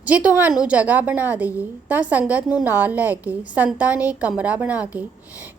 ਜੇ ਤੁਹਾਨੂੰ ਜਗ੍ਹਾ ਬਣਾ ਦਈਏ, ਤਾਂ ਸੰਗਤ ਨੂੰ ਨਾਲ ਲੈ ਕੇ ਸੰਤਾਂ ਨੇ ਕਮਰਾ ਬਣਾ ਕੇ,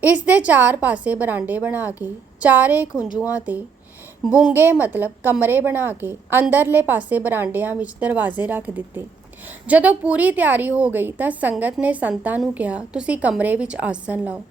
ਇਸ ਦੇ ਚਾਰ ਪਾਸੇ ਬਰਾਂਡੇ ਬਣਾ ਕੇ, ਚਾਰੇ ਖੁੰਝੂਆਂ ਤੇ ਬੁੰਗੇ ਮਤਲਬ ਕਮਰੇ ਬਣਾ ਕੇ ਅੰਦਰਲੇ ਪਾਸੇ ਬਰਾਂਡਿਆਂ ਵਿੱਚ ਦਰਵਾਜ਼ੇ ਰੱਖ ਦਿੱਤੇ। ਜਦੋਂ ਪੂਰੀ ਤਿਆਰੀ ਹੋ ਗਈ ਤਾਂ ਸੰਗਤ ਨੇ ਸੰਤਾਂ ਨੂੰ ਕਿਹਾ, ਤੁਸੀਂ ਕਮਰੇ ਵਿੱਚ ਆਸਣ ਲਾਓ।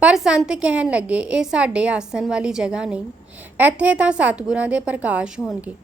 ਪਰ ਸੰਤ ਕਹਿਣ ਲੱਗੇ, ਇਹ ਸਾਡੇ ਆਸਣ ਵਾਲੀ ਜਗ੍ਹਾ ਨਹੀਂ। ਇੱਥੇ ਤਾਂ ਸਤਿਗੁਰਾਂ ਦੇ ਪ੍ਰਕਾਸ਼ ਹੋਣਗੇ।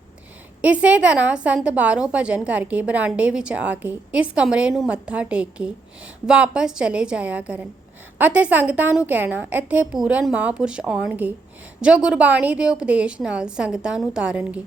ਇਸੇ ਤਰ੍ਹਾਂ ਸੰਤ ਬਾਹਰੋਂ ਭਜਨ ਕਰਕੇ ਬਰਾਂਡੇ ਵਿੱਚ ਆ ਕੇ ਇਸ ਕਮਰੇ ਨੂੰ ਮੱਥਾ ਟੇਕ ਕੇ ਵਾਪਸ ਚਲੇ ਜਾਇਆ ਕਰਨ ਅਤੇ ਸੰਗਤਾਂ ਨੂੰ ਕਹਿਣਾ, ਇੱਥੇ ਪੂਰਨ ਮਹਾਂਪੁਰਸ਼ ਆਉਣਗੇ, ਜੋ ਗੁਰਬਾਣੀ ਦੇ ਉਪਦੇਸ਼ ਨਾਲ ਸੰਗਤਾਂ ਨੂੰ ਤਾਰਨਗੇ।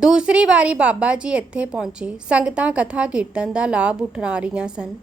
ਦੂਸਰੀ ਵਾਰੀ ਬਾਬਾ ਜੀ ਇੱਥੇ ਪਹੁੰਚੇ, ਸੰਗਤਾਂ ਕਥਾ ਕੀਰਤਨ ਦਾ ਲਾਭ ਉਠਾ ਰਹੀਆਂ ਸਨ।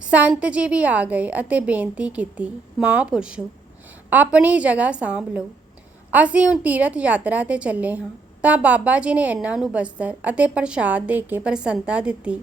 ਸੰਤ ਜੀ ਵੀ ਆ ਗਏ ਅਤੇ ਬੇਨਤੀ ਕੀਤੀ ਮਹਾਂਪੁਰਸ਼ੋ ਆਪਣੀ ਜਗ੍ਹਾ ਸਾਂਭ ਲਓ। ਅਸੀਂ ਹੁਣ ਤੀਰਥ ਯਾਤਰਾ ਤੇ ਚੱਲੇ ਹਾਂ। ਤਾਂ ਬਾਬਾ ਜੀ ਨੇ ਇਹਨਾਂ ਨੂੰ ਬਸਤਰ ਅਤੇ ਪ੍ਰਸ਼ਾਦ ਦੇ ਕੇ ਪ੍ਰਸੰਨਤਾ ਦਿੱਤੀ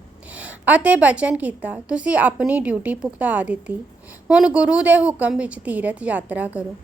ਅਤੇ ਬਚਨ ਕੀਤਾ, ਤੁਸੀਂ ਆਪਣੀ ਡਿਊਟੀ ਭੁਗਤਾ ਦਿੱਤੀ। ਹੁਣ ਗੁਰੂ ਦੇ ਹੁਕਮ ਵਿੱਚ ਤੀਰਥ ਯਾਤਰਾ ਕਰੋ।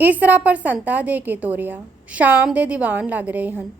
ਇਸ ਤਰ੍ਹਾਂ ਪ੍ਰਸੰਨਤਾ ਦੇ ਕੇ ਤੋਰਿਆ, ਸ਼ਾਮ ਦੇ ਦੀਵਾਨ ਲੱਗ ਰਹੇ ਹਨ।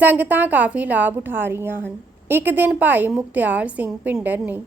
ਸੰਗਤਾਂ ਕਾਫੀ ਲਾਭ ਉਠਾ ਰਹੀਆਂ ਹਨ। ਇੱਕ ਦਿਨ ਭਾਈ ਮੁਖਤਿਆਰ ਸਿੰਘ ਪਿੰਡਰ ਨੇ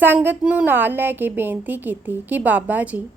ਸੰਗਤ ਨੂੰ ਨਾਲ ਲੈ ਕੇ ਬੇਨਤੀ ਕੀਤੀ ਕਿ ਬਾਬਾ ਜੀ,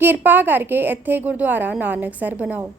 ਕਿਰਪਾ ਕਰਕੇ ਇੱਥੇ ਗੁਰਦੁਆਰਾ ਨਾਨਕਸਰ ਬਣਾਓ।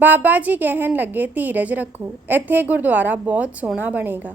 ਬਾਬਾ ਜੀ ਕਹਿਣ ਲੱਗੇ, ਧੀਰਜ ਰੱਖੋ, ਇੱਥੇ ਗੁਰਦੁਆਰਾ ਬਹੁਤ ਸੋਹਣਾ ਬਣੇਗਾ।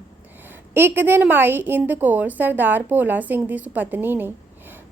ਇੱਕ ਦਿਨ ਮਾਈ ਇੰਦ ਕੌਰ ਸਰਦਾਰ ਭੋਲਾ ਸਿੰਘ ਦੀ ਸੁਪਤਨੀ ਨੇ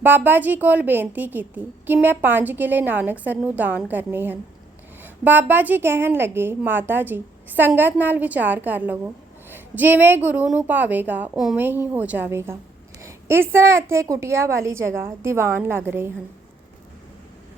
ਬਾਬਾ ਜੀ ਕੋਲ ਬੇਨਤੀ ਕੀਤੀ ਕਿ ਮੈਂ 5 ਕਿਲੇ ਨਾਨਕਸਰ ਨੂੰ ਦਾਨ ਕਰਨੇ ਹਨ। ਬਾਬਾ ਜੀ ਕਹਿਣ ਲੱਗੇ, ਮਾਤਾ ਜੀ, ਸੰਗਤ ਨਾਲ ਵਿਚਾਰ ਕਰ ਲਵੋ। ਜਿਵੇਂ ਗੁਰੂ ਨੂੰ ਭਾਵੇਗਾ, ਉਵੇਂ ਹੀ ਹੋ ਜਾਵੇਗਾ। ਇਸ ਤਰ੍ਹਾਂ ਇੱਥੇ ਕੁਟਿਆ ਵਾਲੀ ਜਗ੍ਹਾ ਦੀਵਾਨ ਲੱਗ ਰਹੇ ਹਨ।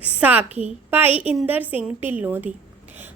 ਸਾਖੀ ਭਾਈ ਇੰਦਰ ਸਿੰਘ ਢਿੱਲੋਂ ਦੀ।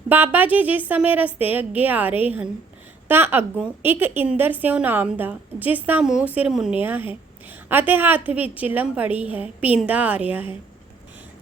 ਬਾਬਾ ਜੀ ਜਿਸ ਸਮੇਂ ਰਸਤੇ ਅੱਗੇ ਆ ਰਹੇ ਹਨ, ਤਾਂ ਅੱਗੋਂ ਇੱਕ ਇੰਦਰ ਸਿਉ ਨਾਮ ਦਾ, ਜਿਸ ਦਾ ਮੂੰਹ ਸਿਰ ਮੁੰਨਿਆ ਹੈ ਅਤੇ ਹੱਥ ਵਿੱਚ ਚਿਲਮ ਫੜੀ ਹੈ, ਪੀਂਦਾ ਆ ਰਿਹਾ ਹੈ।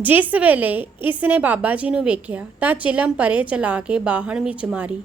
ਜਿਸ ਵੇਲੇ ਇਸ ਨੇ ਬਾਬਾ ਜੀ ਨੂੰ ਵੇਖਿਆ, ਤਾਂ ਚਿਲਮ ਪਰੇ ਚਲਾ ਕੇ ਬਾਹਣ ਵਿੱਚ ਮਾਰੀ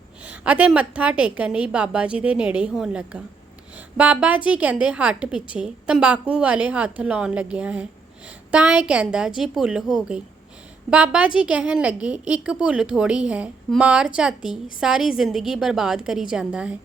ਅਤੇ ਮੱਥਾ ਟੇਕਣ ਲਈ ਬਾਬਾ ਜੀ ਦੇ ਨੇੜੇ ਹੋਣ ਲੱਗਾ। ਬਾਬਾ ਜੀ ਕਹਿੰਦੇ ਹੱਟ ਪਿੱਛੇ ਤੰਬਾਕੂ ਵਾਲੇ ਹੱਥ ਲਾਉਣ ਲੱਗਿਆ ਹੈ। ਤਾਂ ਇਹ ਕਹਿੰਦਾ ਜੀ ਭੁੱਲ ਹੋ ਗਈ। ਬਾਬਾ ਜੀ ਕਹਿਣ ਲੱਗੇ, ਇੱਕ ਭੁੱਲ ਥੋੜੀ ਹੈ, ਮਾਰ ਝਾਤੀ ਸਾਰੀ ਜ਼ਿੰਦਗੀ ਬਰਬਾਦ ਕਰੀ ਜਾਂਦਾ ਹੈ।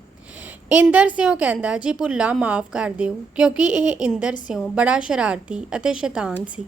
ਇੰਦਰ ਸਿਉ ਕਹਿੰਦਾ, ਜੀ ਭੁੱਲਾ ਮਾਫ ਕਰ ਦਿਓ, ਕਿਉਂਕਿ ਇਹ ਇੰਦਰ ਸਿਉ ਬੜਾ ਸ਼ਰਾਰਤੀ ਅਤੇ ਸ਼ੈਤਾਨ ਸੀ।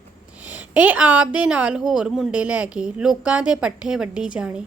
ਇਹ ਆਪ ਦੇ ਨਾਲ ਹੋਰ ਮੁੰਡੇ ਲੈ ਕੇ ਲੋਕਾਂ ਦੇ ਪੱਠੇ ਵੱਢੀ ਜਾਣੇ,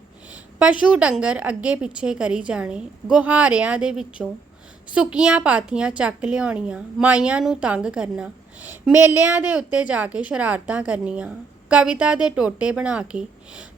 ਪਸ਼ੂ ਡੰਗਰ ਅੱਗੇ ਪਿੱਛੇ ਕਰੀ ਜਾਣੇ, ਗੁਹਾਰਿਆਂ ਦੇ ਵਿੱਚੋਂ ਸੁੱਕੀਆਂ ਪਾਥੀਆਂ ਚੱਕ ਲਿਆਉਣੀਆਂ, ਮਾਈਆਂ ਨੂੰ ਤੰਗ ਕਰਨਾ। ਮੇਲਿਆਂ ਦੇ ਉੱਤੇ ਜਾ ਕੇ ਸ਼ਰਾਰਤਾਂ ਕਰਨੀਆਂ, ਕਵਿਤਾ ਦੇ ਟੋਟੇ ਬਣਾ ਕੇ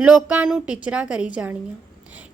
ਲੋਕਾਂ ਨੂੰ ਟਿਚਰਾਂ ਕਰੀ ਜਾਣੀਆਂ।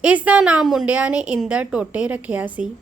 ਇਸ ਦਾ ਨਾਮ ਮੁੰਡਿਆਂ ਨੇ ਇੰਦਰ ਟੋਟੇ ਰੱਖਿਆ ਸੀ,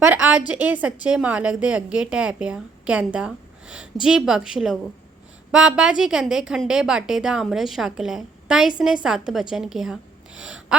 ਪਰ ਅੱਜ ਇਹ ਸੱਚੇ ਮਾਲਕ ਦੇ ਅੱਗੇ ਟਹਿ ਪਿਆ, ਕਹਿੰਦਾ, ਜੀ, ਬਖਸ਼ ਲਵੋ। ਬਾਬਾ ਜੀ ਕਹਿੰਦੇ, ਖੰਡੇ ਬਾਟੇ ਦਾ ਅੰਮ੍ਰਿਤ ਛਕ ਲੈ। ਤਾਂ ਇਸ ਨੇ ਸੱਤ ਬਚਨ ਕਿਹਾ।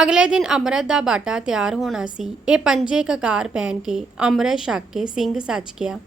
ਅਗਲੇ ਦਿਨ ਅੰਮ੍ਰਿਤ ਦਾ ਬਾਟਾ ਤਿਆਰ ਹੋਣਾ ਸੀ। ਇਹ ਪੰਜੇ ਕਕਾਰ ਪਹਿਨ ਕੇ ਅੰਮ੍ਰਿਤ ਛਕ ਕੇ ਸਿੰਘ ਸੱਜ ਗਿਆ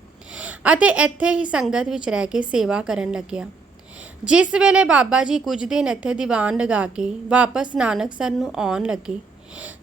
ਅਤੇ ਇੱਥੇ ਹੀ ਸੰਗਤ ਵਿੱਚ ਰਹਿ ਕੇ ਸੇਵਾ ਕਰਨ ਲੱਗਿਆ। ਜਿਸ ਵੇਲੇ ਬਾਬਾ ਜੀ ਕੁਝ ਦਿਨ ਇੱਥੇ ਦੀਵਾਨ ਲਗਾ ਕੇ ਵਾਪਸ ਨਾਨਕਸਰ ਨੂੰ ਆਉਣ ਲੱਗੇ,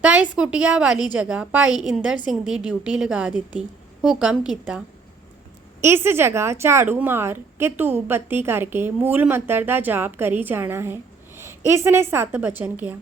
ਤਾਂ ਇਸ ਕੁਟਿਆ ਵਾਲੀ ਜਗ੍ਹਾ ਭਾਈ ਇੰਦਰ ਸਿੰਘ ਦੀ ਡਿਊਟੀ ਲਗਾ ਦਿੱਤੀ, ਹੁਕਮ ਕੀਤਾ। ਇਸ ਜਗ੍ਹਾ ਝਾੜੂ ਮਾਰ ਕੇ ਧੂਪ ਬੱਤੀ ਕਰਕੇ ਮੂਲ ਮੰਤਰ ਦਾ ਜਾਪ ਕਰੀ ਜਾਣਾ ਹੈ। ਇਸ ਨੇ ਸੱਤ ਬਚਨ ਕਿਹਾ।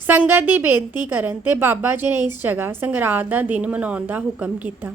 ਸੰਗਤ ਦੀ ਬੇਨਤੀ ਕਰਨ ਤੇ ਬਾਬਾ ਜੀ ਨੇ ਇਸ ਜਗ੍ਹਾ ਸੰਗਰਾਦ ਦਾ ਦਿਨ ਮਨਾਉਣ ਦਾ ਹੁਕਮ ਕੀਤਾ।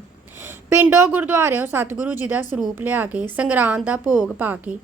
ਪਿੰਡੋਂ ਗੁਰਦੁਆਰਿਓਂ ਸਤਿਗੁਰੂ ਜੀ ਦਾ ਸਰੂਪ ਲਿਆ ਕੇ ਸੰਗਰਾਂਦ ਦਾ ਭੋਗ ਪਾ ਕੇ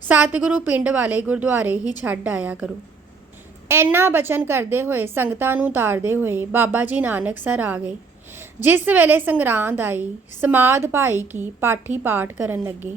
ਸਤਿਗੁਰੂ ਪਿੰਡ ਵਾਲੇ ਗੁਰਦੁਆਰੇ ਹੀ ਛੱਡ ਆਇਆ ਕਰੋ। ਇੰਨਾ ਬਚਨ ਕਰਦੇ ਹੋਏ, ਸੰਗਤਾਂ ਨੂੰ ਤਾਰਦੇ ਹੋਏ ਬਾਬਾ ਜੀ ਨਾਨਕ ਸਰ ਆ ਗਏ। ਜਿਸ ਵੇਲੇ ਸੰਗਰਾਂਦ ਆਈ ਸਮਾਦ ਭਾਈ ਕੀ ਪਾਠੀ ਪਾਠ ਕਰਨ ਲੱਗੇ।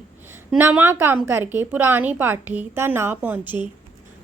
ਨਵਾਂ ਕੰਮ ਕਰਕੇ ਪੁਰਾਣੀ ਪਾਠੀ ਤਾਂ ਨਾ ਪਹੁੰਚੇ।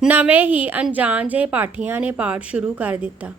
ਨਵੇਂ ਹੀ ਅਣਜਾਣ ਜਿਹੇ ਪਾਠੀਆਂ ਨੇ ਪਾਠ ਸ਼ੁਰੂ ਕਰ ਦਿੱਤਾ।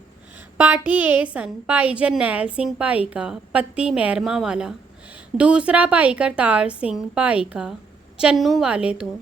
ਪਾਠੀ ਇਹ ਸਨ, ਭਾਈ ਜਰਨੈਲ ਸਿੰਘ ਭਾਈ ਕਾ ਪੱਤੀ ਮਹਿਰਮਾ ਵਾਲਾ। ਦੂਸਰਾ ਭਾਈ ਕਰਤਾਰ ਸਿੰਘ ਭਾਈ ਕਾ ਚੰਨੂ ਵਾਲੇ ਤੋਂ।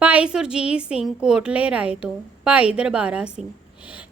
ਭਾਈ ਸੁਰਜੀਤ ਸਿੰਘ ਕੋਟਲੇ ਰਾਏ ਤੋਂ, ਭਾਈ ਦਰਬਾਰਾ ਸਿੰਘ।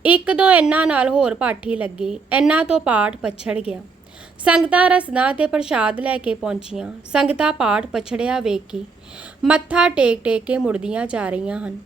ਇੱਕ ਦੋ ਇਹਨਾਂ ਨਾਲ ਹੋਰ ਪਾਠੀ ਲੱਗੇ, ਇਹਨਾਂ ਤੋਂ ਪਾਠ ਪਛੜ ਗਿਆ। ਸੰਗਤਾਂ ਰਸਨਾ ਤੇ ਪ੍ਰਸ਼ਾਦ ਲੈ ਕੇ ਪਹੁੰਚੀਆਂ। ਸੰਗਤਾਂ ਪਾਠ ਪਛੜਿਆ ਵੇਖ ਕੇ ਮੱਥਾ ਟੇਕ ਟੇਕ ਕੇ ਮੁੜਦੀਆਂ ਜਾ ਰਹੀਆਂ ਹਨ।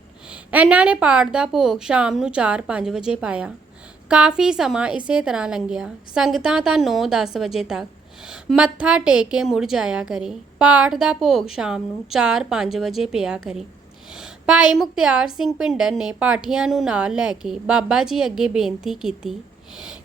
ਇਹਨਾਂ ਨੇ ਪਾਠ ਦਾ ਭੋਗ ਸ਼ਾਮ ਨੂੰ 4-5 ਵਜੇ ਪਾਇਆ। ਕਾਫੀ ਸਮਾਂ ਇਸੇ ਤਰ੍ਹਾਂ ਲੰਘਿਆ। ਸੰਗਤਾਂ ਤਾਂ 9-10 ਵਜੇ ਤੱਕ ਮੱਥਾ ਟੇਕ ਕੇ ਮੁੜ ਜਾਇਆ ਕਰੇ। ਪਾਠ ਦਾ ਭੋਗ ਸ਼ਾਮ ਨੂੰ 4-5 ਵਜੇ ਪਿਆ ਕਰੇ। ਭਾਈ ਮੁਖਤਿਆਰ ਸਿੰਘ ਪਿੰਡਰ ਨੇ ਪਾਠੀਆਂ ਨੂੰ ਨਾਲ ਲੈ ਕੇ ਬਾਬਾ ਜੀ ਅੱਗੇ ਬੇਨਤੀ ਕੀਤੀ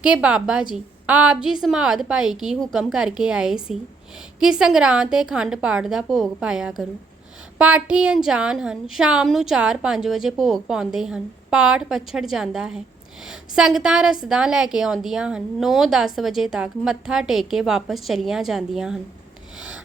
ਕਿ ਬਾਬਾ ਜੀ, ਆਪ ਜੀ ਸਮਾਧ ਭਾਈ ਕੀ ਹੁਕਮ ਕਰਕੇ ਆਏ ਸੀ ਕਿ ਸੰਗਰਾਂਦ ਤੇ ਖੰਡ ਪਾਠ ਦਾ ਭੋਗ ਪਾਇਆ ਕਰੋ। ਪਾਠੀ ਅਣਜਾਣ ਹਨ, ਸ਼ਾਮ ਨੂੰ 4-5 ਵਜੇ ਭੋਗ ਪਾਉਂਦੇ ਹਨ, ਪਾਠ ਪਛੜ ਜਾਂਦਾ ਹੈ। ਸੰਗਤਾਂ ਰਸਦਾਂ ਲੈ ਕੇ ਆਉਂਦੀਆਂ ਹਨ 9-10 ਵਜੇ ਤੱਕ ਮੱਥਾ ਟੇਕ ਕੇ ਵਾਪਸ ਚਲੀਆਂ ਜਾਂਦੀਆਂ ਹਨ।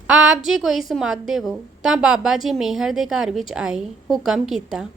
ਆਪ ਜੀ ਕੋਈ ਸਮਾਦ ਦੇਵੋ, ਤਾਂ ਬਾਬਾ ਜੀ ਮੇਹਰ ਦੇ ਘਰ ਵਿੱਚ ਆਏ, ਹੁਕਮ ਕੀਤਾ।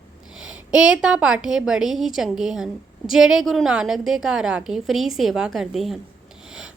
ਇਹ ਤਾਂ ਪਾਠੇ ਬੜੇ ਹੀ ਚੰਗੇ ਹਨ, ਜਿਹੜੇ ਗੁਰੂ ਨਾਨਕ ਦੇ ਘਰ ਆ ਕੇ ਫ੍ਰੀ ਸੇਵਾ ਕਰਦੇ ਹਨ।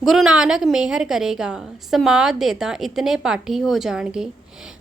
ਗੁਰੂ ਨਾਨਕ ਮਿਹਰ ਕਰੇਗਾ ਸਮਾਜ ਦੇ ਤਾਂ ਇਤਨੇ ਪਾਠੀ ਹੋ ਜਾਣਗੇ,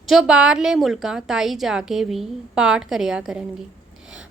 ਜੋ ਬਾਹਰਲੇ ਮੁਲਕਾਂ ਤਾਈ ਜਾ ਕੇ ਵੀ ਪਾਠ ਕਰਿਆ ਕਰਨਗੇ।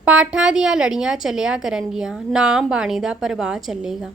ਪਾਠਾਂ ਦੀਆਂ ਲੜੀਆਂ ਚੱਲਿਆ ਕਰਨਗੀਆਂ, ਨਾਮ ਬਾਣੀ ਦਾ ਪ੍ਰਵਾਹ ਚੱਲੇਗਾ।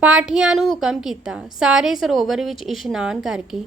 ਪਾਠੀਆਂ ਨੂੰ ਹੁਕਮ ਕੀਤਾ, ਸਾਰੇ ਸਰੋਵਰ ਵਿੱਚ ਇਸ਼ਨਾਨ ਕਰਕੇ,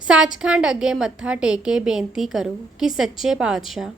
ਸੱਚਖੰਡ ਅੱਗੇ ਮੱਥਾ ਟੇਕ ਕੇ ਬੇਨਤੀ ਕਰੋ ਕਿ ਸੱਚੇ ਪਾਤਸ਼ਾਹ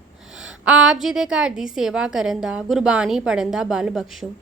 ਆਪ ਜੀ ਦੇ ਘਰ ਦੀ ਸੇਵਾ ਕਰਨ ਦਾ, ਗੁਰਬਾਣੀ ਪੜਨ ਦਾ ਬਲ ਬਖਸ਼ੋ।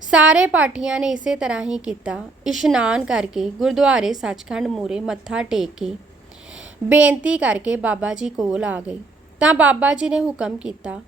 ਸਾਰੇ ਪਾਠੀਆਂ ਨੇ ਇਸੇ ਤਰ੍ਹਾਂ ਹੀ ਕੀਤਾ। ਇਸ਼ਨਾਨ ਕਰਕੇ ਗੁਰਦੁਆਰੇ ਸੱਚਖੰਡ ਮੂਰੇ ਮੱਥਾ ਟੇਕ ਕੇ ਬੇਨਤੀ ਕਰਕੇ ਬਾਬਾ ਜੀ ਕੋਲ ਆ ਗਏ। ਤਾਂ ਬਾਬਾ ਜੀ ਨੇ ਹੁਕਮ ਕੀਤਾ,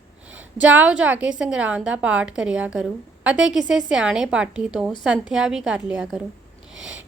ਜਾਓ ਜਾ ਕੇ ਸੰਗਰਾਂਦ ਦਾ ਪਾਠ ਕਰਿਆ ਕਰੋ ਅਤੇ ਕਿਸੇ ਸਿਆਣੇ ਪਾਠੀ ਤੋਂ ਸੰਥਿਆ ਵੀ ਕਰ ਲਿਆ ਕਰੋ।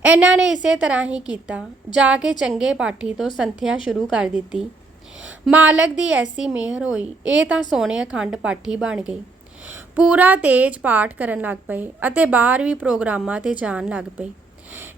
ਇਹਨਾਂ ਨੇ ਇਸੇ ਤਰ੍ਹਾਂ ਹੀ ਕੀਤਾ। ਜਾ ਕੇ ਚੰਗੇ ਪਾਠੀ ਤੋਂ ਸੰਥਿਆ ਸ਼ੁਰੂ ਕਰ ਦਿੱਤੀ। ਮਾਲਕ ਦੀ ਐਸੀ ਮਿਹਰ ਹੋਈ, ਇਹ ਤਾਂ ਸੋਹਣੇ ਅਖੰਡ ਪਾਠੀ ਬਣ ਗਏ। ਪੂਰਾ ਤੇਜ ਪਾਠ ਕਰਨ ਲੱਗ ਪਏ ਅਤੇ ਬਾਹਰ ਵੀ ਪ੍ਰੋਗਰਾਮਾਂ ਤੇ ਜਾਣ ਲੱਗ ਪਏ।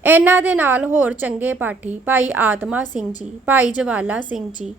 ਇਹਨਾਂ ਦੇ ਨਾਲ ਹੋਰ ਚੰਗੇ ਪਾਠੀ ਭਾਈ ਆਤਮਾ ਸਿੰਘ ਜੀ, ਭਾਈ ਜਵਾਲਾ ਸਿੰਘ ਜੀ,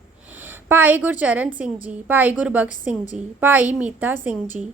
ਭਾਈ ਗੁਰਚਰਨ ਸਿੰਘ ਜੀ, ਭਾਈ ਗੁਰਬਖਸ਼ ਸਿੰਘ ਜੀ, ਭਾਈ ਮੀਤਾ ਸਿੰਘ ਜੀ,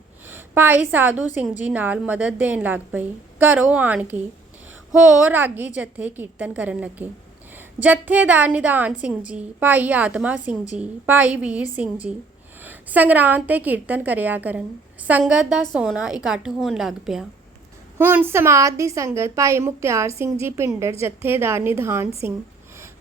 ਭਾਈ ਸਾਧੂ ਸਿੰਘ ਜੀ ਨਾਲ ਮਦਦ ਦੇਣ ਲੱਗ ਪਏ। ਘਰੋਂ ਆਣ ਕੇ ਹੋਰ ਰਾਗੀ ਜਥੇ ਕੀਰਤਨ ਕਰਨ ਲੱਗੇ। ਜਥੇਦਾਰ ਨਿਧਾਨ ਸਿੰਘ ਜੀ, ਭਾਈ ਆਤਮਾ ਸਿੰਘ ਜੀ, ਭਾਈ ਵੀਰ ਸਿੰਘ ਜੀ ਸੰਗਰਾਂਦ ਤੇ ਕੀਰਤਨ ਕਰਿਆ ਕਰਨ। ਸੰਗਤ ਦਾ ਸੋਨਾ ਇਕੱਠ ਹੋਣ ਲੱਗ ਪਿਆ। ਹੁਣ ਸਮਾਜ ਦੀ ਸੰਗਤ ਭਾਈ ਮੁਖਤਿਆਰ ਸਿੰਘ ਜੀ ਪਿੰਡਰ ਜਥੇਦਾਰ ਨਿਧਾਨ ਸਿੰਘ,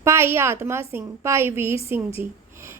ਭਾਈ ਆਤਮਾ ਸਿੰਘ, ਭਾਈ ਵੀਰ ਸਿੰਘ ਜੀ,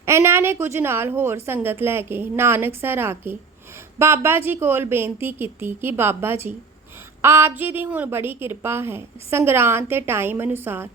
ਇਹਨਾਂ ਨੇ ਕੁਝ ਨਾਲ ਹੋਰ ਸੰਗਤ ਲੈ ਕੇ ਨਾਨਕਸਰ ਆ ਕੇ ਬਾਬਾ ਜੀ ਕੋਲ ਬੇਨਤੀ ਕੀਤੀ ਕਿ ਬਾਬਾ ਜੀ, ਆਪ ਜੀ ਦੀ ਹੁਣ ਬੜੀ ਕਿਰਪਾ ਹੈ, ਸੰਗਰਾਂਦ ਤੇ ਟਾਈਮ ਅਨੁਸਾਰ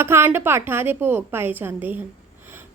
ਅਖੰਡ ਪਾਠਾਂ ਦੇ ਭੋਗ ਪਾਏ ਜਾਂਦੇ ਹਨ।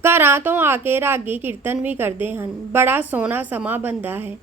ਘਰਾਂ ਤੋਂ ਆ ਕੇ ਰਾਗੀ ਕੀਰਤਨ ਵੀ ਕਰਦੇ ਹਨ, ਬੜਾ ਸੋਹਣਾ ਸਮਾਂ ਬੰਦਾ ਹੈ।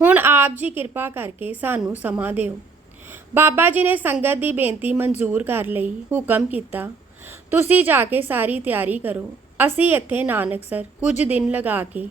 ਹੁਣ ਆਪ ਜੀ ਕਿਰਪਾ ਕਰਕੇ ਸਾਨੂੰ ਸਮਾਂ ਦਿਓ। ਬਾਬਾ ਜੀ ਨੇ ਸੰਗਤ ਦੀ ਬੇਨਤੀ ਮਨਜ਼ੂਰ ਕਰ ਲਈ, ਹੁਕਮ ਕੀਤਾ। ਤੁਸੀਂ ਜਾ ਕੇ ਸਾਰੀ ਤਿਆਰੀ ਕਰੋ। ਅਸੀਂ ਇੱਥੇ ਨਾਨਕਸਰ ਕੁਝ ਦਿਨ ਲਗਾ ਕੇ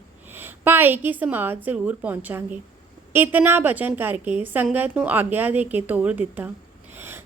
ਭਾਈ ਕੀ ਸਮਾਜ ਜ਼ਰੂਰ ਪਹੁੰਚਾਂਗੇ। ਇਤਨਾ ਬਚਨ ਕਰਕੇ ਸੰਗਤ ਨੂੰ ਆਗਿਆ ਦੇ ਕੇ ਤੋੜ ਦਿੱਤਾ।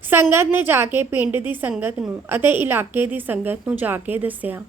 ਸੰਗਤ ਨੇ ਜਾ ਕੇ ਪਿੰਡ ਦੀ ਸੰਗਤ ਨੂੰ ਅਤੇ ਇਲਾਕੇ ਦੀ ਸੰਗਤ ਨੂੰ ਜਾ ਕੇ ਦੱਸਿਆ।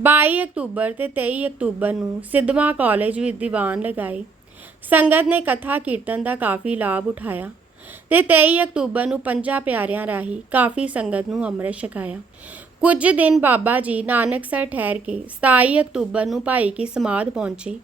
22 ਅਕਤੂਬਰ ਤੇ 23 ਅਕਤੂਬਰ ਨੂੰ ਸਿੱਧਵਾਂ ਕਾਲਜ ਵਿੱਚ ਦੀਵਾਨ ਲਗਾਏ। ਸੰਗਤ ਨੇ ਕਥਾ ਕੀਰਤਨ ਦਾ ਕਾਫੀ ਲਾਭ ਉਠਾਇਆ ਤੇ 23 ਅਕਤੂਬਰ ਨੂੰ ਪੰਜਾਂ ਪਿਆਰਿਆਂ ਰਾਹੀਂ ਕਾਫੀ ਸੰਗਤ ਨੂੰ ਅੰਮ੍ਰਿਤ ਛਕਾਇਆ। ਕੁਝ ਦਿਨ ਬਾਬਾ ਜੀ ਨਾਨਕਸਰ ਠਹਿਰ ਕੇ 27 ਅਕਤੂਬਰ ਨੂੰ ਭਾਈ ਕੀ ਸਮਾਧ ਪਹੁੰਚੇ।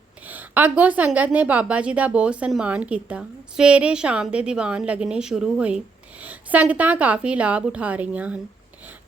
ਅੱਗੋਂ ਸੰਗਤ ਨੇ ਬਾਬਾ ਜੀ ਦਾ ਬਹੁਤ ਸਨਮਾਨ ਕੀਤਾ। ਸਵੇਰੇ ਸ਼ਾਮ ਦੇ ਦੀਵਾਨ ਲੱਗਣੇ ਸ਼ੁਰੂ ਹੋਏ। ਸੰਗਤਾਂ ਕਾਫੀ ਲਾਭ ਉਠਾ ਰਹੀਆਂ ਹਨ।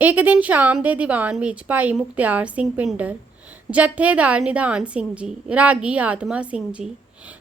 ਇੱਕ ਦਿਨ ਸ਼ਾਮ ਦੇ ਦੀਵਾਨ ਵਿੱਚ ਭਾਈ ਮੁਖਤਿਆਰ ਸਿੰਘ ਪਿੰਡਰ, ਜਥੇਦਾਰ ਨਿਧਾਨ ਸਿੰਘ ਜੀ, ਰਾਗੀ ਆਤਮਾ ਸਿੰਘ ਜੀ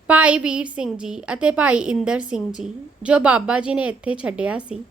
ਭਾਈ ਵੀਰ ਸਿੰਘ ਜੀ ਅਤੇ ਭਾਈ ਇੰਦਰ ਸਿੰਘ ਜੀ, ਜੋ ਬਾਬਾ ਜੀ ਨੇ ਇੱਥੇ ਛੱਡਿਆ ਸੀ।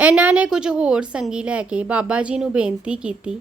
ਇਹਨਾਂ ਨੇ ਕੁਝ ਹੋਰ ਸੰਗੀ ਲੈ ਕੇ ਬਾਬਾ ਜੀ ਨੂੰ ਬੇਨਤੀ ਕੀਤੀ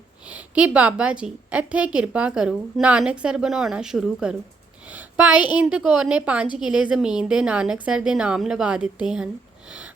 ਕਿ ਬਾਬਾ ਜੀ, ਇੱਥੇ ਕਿਰਪਾ ਕਰੋ, ਨਾਨਕਸਰ ਬਣਾਉਣਾ ਸ਼ੁਰੂ ਕਰੋ। ਭਾਈ ਇੰਦ ਕੌਰ ਨੇ 5 ਕਿਲੇ ਜ਼ਮੀਨ ਦੇ ਨਾਨਕਸਰ ਦੇ ਨਾਮ ਲਵਾ ਦਿੱਤੇ ਹਨ।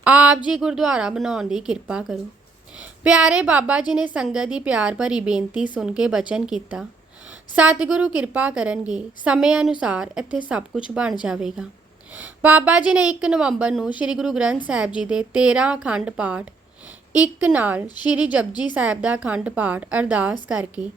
ਆਪ ਜੀ ਗੁਰਦੁਆਰਾ ਬਣਾਉਣ ਦੀ ਕਿਰਪਾ ਕਰੋ। ਪਿਆਰੇ ਬਾਬਾ ਜੀ ਨੇ ਸੰਗਤ ਦੀ ਪਿਆਰ ਭਰੀ ਬੇਨਤੀ ਸੁਣ ਕੇ ਬਚਨ ਕੀਤਾ। ਸਤਿਗੁਰੂ ਕਿਰਪਾ ਕਰਨਗੇ, ਸਮੇਂ ਅਨੁਸਾਰ ਇੱਥੇ ਸਭ ਕੁਝ ਬਣ ਜਾਵੇਗਾ। ਬਾਬਾ ਜੀ ਨੇ 1 ਨਵੰਬਰ ਨੂੰ ਸ੍ਰੀ ਗੁਰੂ ਗ੍ਰੰਥ ਸਾਹਿਬ ਜੀ ਦੇ 13 ਅਖੰਡ ਪਾਠ, ਇੱਕ ਨਾਲ ਸ੍ਰੀ ਜਪਜੀ ਸਾਹਿਬ ਦਾ ਅਖੰਡ ਪਾਠ ਅਰਦਾਸ ਕਰਕੇ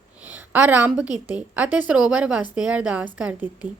ਆਰੰਭ ਕੀਤੇ ਅਤੇ ਸਰੋਵਰ ਵਾਸਤੇ ਅਰਦਾਸ ਕਰ ਦਿੱਤੀ।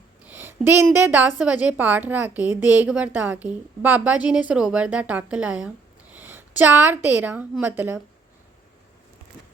ਦਿਨ ਦੇ 10 ਵਜੇ ਪਾਠ ਰੱਖ ਕੇ, ਦੇਗ ਵਰਤਾ ਕੇ ਬਾਬਾ ਜੀ ਨੇ ਸਰੋਵਰ ਦਾ ਟੱਕ ਲਾਇਆ। 4 13 ਮਤਲਬ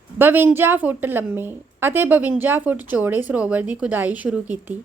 52 ਫੁੱਟ ਲੰਮੇ ਅਤੇ 52 ਫੁੱਟ ਚੌੜੇ ਸਰੋਵਰ ਦੀ ਖੁਦਾਈ ਸ਼ੁਰੂ ਕੀਤੀ।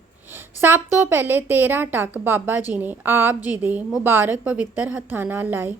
ਸਭ ਤੋਂ ਪਹਿਲੇ 13 ਟੱਕ ਬਾਬਾ ਜੀ ਨੇ ਆਪ ਜੀ ਦੇ ਮੁਬਾਰਕ ਪਵਿੱਤਰ ਹੱਥਾਂ ਨਾਲ ਲਾਏ।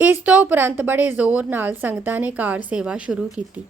ਇਸ ਤੋਂ ਉਪਰੰਤ ਬੜੇ ਜ਼ੋਰ ਨਾਲ ਸੰਗਤਾਂ ਨੇ ਕਾਰ ਸੇਵਾ ਸ਼ੁਰੂ ਕੀਤੀ।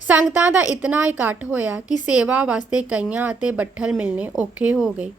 ਸੰਗਤਾਂ ਦਾ ਇਤਨਾ ਇਕੱਠ ਹੋਇਆ ਕਿ ਸੇਵਾ ਵਾਸਤੇ ਕਈਆਂ ਅਤੇ ਬੱਠਲ ਮਿਲਨੇ ਔਖੇ ਹੋ ਗਏ।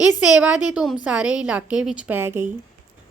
ਇਸ ਸੇਵਾ ਦੀ ਧੂਮ ਸਾਰੇ ਇਲਾਕੇ ਵਿੱਚ ਪੈ ਗਈ।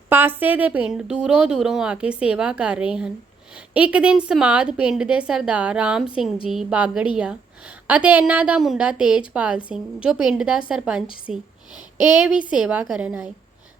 ਪਾਸੇ ਦੇ ਪਿੰਡ ਦੂਰੋਂ ਦੂਰੋਂ ਆ ਕੇ ਸੇਵਾ ਕਰ ਰਹੇ ਹਨ। ਇੱਕ ਦਿਨ ਸਮਾਦ ਪਿੰਡ ਦੇ ਸਰਦਾਰ ਰਾਮ ਸਿੰਘ ਜੀ ਬਾਗੜੀਆ ਅਤੇ ਇਹਨਾਂ ਦਾ ਮੁੰਡਾ ਤੇਜਪਾਲ ਸਿੰਘ, ਜੋ ਪਿੰਡ ਦਾ ਸਰਪੰਚ ਸੀ, ਇਹ ਵੀ ਸੇਵਾ ਕਰਨ ਆਏ।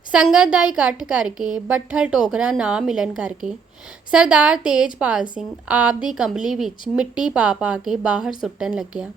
ਸੰਗਤ ਦਾ ਇਕੱਠ ਕਰਕੇ ਬੱਠਲ ਟੋਕਰਾ ਨਾ ਮਿਲਣ ਕਰਕੇ ਸਰਦਾਰ ਤੇਜਪਾਲ ਸਿੰਘ ਆਪ ਦੀ ਕੰਬਲੀ ਵਿੱਚ ਮਿੱਟੀ ਪਾ ਪਾ ਕੇ ਬਾਹਰ ਸੁੱਟਣ ਲੱਗਿਆ।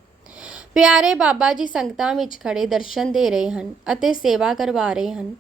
ਪਿਆਰੇ ਬਾਬਾ ਜੀ ਸੰਗਤਾਂ ਵਿੱਚ ਖੜੇ ਦਰਸ਼ਨ ਦੇ ਰਹੇ ਹਨ ਅਤੇ ਸੇਵਾ ਕਰਵਾ ਰਹੇ ਹਨ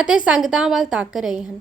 ਅਤੇ ਸੰਗਤਾਂ ਵੱਲ ਤੱਕ ਰਹੇ ਹਨ।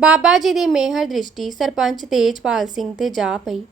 ਬਾਬਾ ਜੀ ਦੀ ਮਿਹਰ ਦ੍ਰਿਸ਼ਟੀ ਸਰਪੰਚ ਤੇਜਪਾਲ ਸਿੰਘ ਤੇ ਜਾ ਪਈ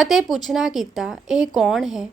ਅਤੇ ਪੁੱਛਣਾ ਕੀਤਾ, ਇਹ ਕੌਣ ਹੈ?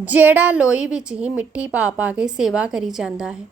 ਜਿਹੜਾ ਲੋਈ ਵਿੱਚ ਹੀ ਮਿੱਠੀ ਪਾ ਪਾ ਕੇ ਸੇਵਾ ਕਰੀ ਜਾਂਦਾ ਹੈ।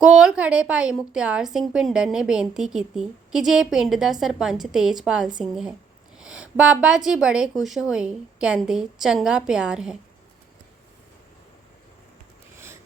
ਕੋਲ ਖੜੇ ਭਾਈ ਮੁਖਤਿਆਰ ਸਿੰਘ ਪਿੰਡਰ ਨੇ ਬੇਨਤੀ ਕੀਤੀ ਕਿ ਜੇ ਪਿੰਡ ਦਾ ਸਰਪੰਚ ਤੇਜਪਾਲ ਸਿੰਘ ਹੈ। ਬਾਬਾ ਜੀ ਬੜੇ ਖੁਸ਼ ਹੋਏ, ਕਹਿੰਦੇ, ਚੰਗਾ ਪਿਆਰ ਹੈ।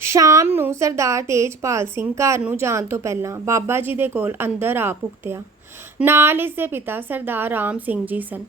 ਸ਼ਾਮ ਨੂੰ ਸਰਦਾਰ ਤੇਜਪਾਲ ਸਿੰਘ ਘਰ ਨੂੰ ਜਾਣ ਤੋਂ ਪਹਿਲਾਂ ਬਾਬਾ ਜੀ ਦੇ ਕੋਲ ਅੰਦਰ ਆ ਪੁੱਗਤਿਆ ਨਾਲ ਇਸ ਦੇ ਪਿਤਾ ਸਰਦਾਰ ਰਾਮ ਸਿੰਘ ਜੀ ਸਨ।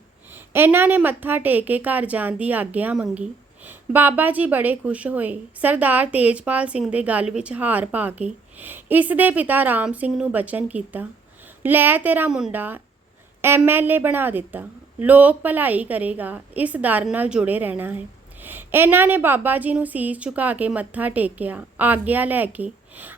ਇਹਨਾਂ ਨੇ ਮੱਥਾ ਟੇਕ ਕੇ ਘਰ ਜਾਣ ਦੀ ਆਗਿਆ ਮੰਗੀ। ਬਾਬਾ ਜੀ ਬੜੇ ਖੁਸ਼ ਹੋਏ। ਸਰਦਾਰ ਤੇਜਪਾਲ ਸਿੰਘ ਦੇ ਗੱਲ ਵਿੱਚ ਹਾਰ ਪਾ ਕੇ ਇਸ ਦੇ ਪਿਤਾ ਰਾਮ ਸਿੰਘ ਨੂੰ ਬਚਨ ਕੀਤਾ। ਲੈ ਤੇਰਾ ਮੁੰਡਾ ਐਮਐਲਏ ਬਣਾ ਦਿੱਤਾ। ਲੋਕ ਭਲਾਈ ਕਰੇਗਾ। ਇਸ ਦਰ ਨਾਲ ਜੁੜੇ ਰਹਿਣਾ ਹੈ। ਇਹਨਾਂ ਨੇ ਬਾਬਾ ਜੀ ਨੂੰ ਸੀਸ ਝੁਕਾ ਕੇ ਮੱਥਾ ਟੇਕਿਆ। ਆਗਿਆ ਲੈ ਕੇ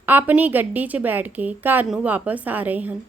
ਆਪਣੀ ਗੱਡੀ 'ਚ ਬੈਠ ਕੇ ਘਰ ਨੂੰ ਵਾਪਸ ਆ ਰਹੇ ਹਨ।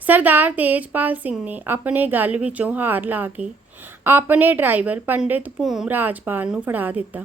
ਸਰਦਾਰ ਤੇਜਪਾਲ ਸਿੰਘ ਨੇ ਆਪਣੇ ਗੱਲ ਵਿੱਚੋਂ ਹਾਰ ਲਾ ਕੇ ਆਪਣੇ ਡਰਾਈਵਰ ਪੰਡਿਤ ਭੂਮ ਰਾਜਪਾਲ ਨੂੰ ਫੜਾ ਦਿੱਤਾ।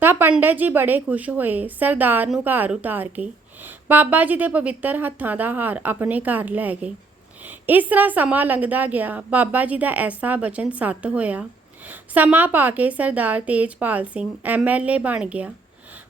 ਤਾਂ ਪੰਡਤ ਜੀ ਬੜੇ ਖੁਸ਼ ਹੋਏ, ਸਰਦਾਰ ਨੂੰ ਘਰ ਉਤਾਰ ਕੇ ਬਾਬਾ ਜੀ ਦੇ ਪਵਿੱਤਰ ਹੱਥਾਂ ਦਾ ਹਾਰ ਆਪਣੇ ਘਰ ਲੈ ਗਏ। ਇਸ ਤਰ੍ਹਾਂ ਸਮਾਂ ਲੰਘਦਾ ਗਿਆ, ਬਾਬਾ ਜੀ ਦਾ ਐਸਾ ਬਚਨ ਸੱਤ ਹੋਇਆ। ਸਮਾਂ ਪਾ ਕੇ ਸਰਦਾਰ ਤੇਜਪਾਲ ਸਿੰਘ ਐਮਐਲਏ ਬਣ ਗਿਆ।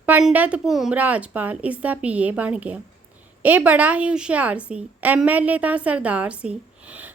ਪੰਡਤ ਭੂਮ ਰਾਜਪਾਲ ਇਸ ਦਾ ਪੀਏ ਬਣ ਗਿਆ। ਇਹ ਬੜਾ ਹੀ ਹੁਸ਼ਿਆਰ ਸੀ ਐਮਐਲਏ ਤਾਂ ਸਰਦਾਰ ਸੀ।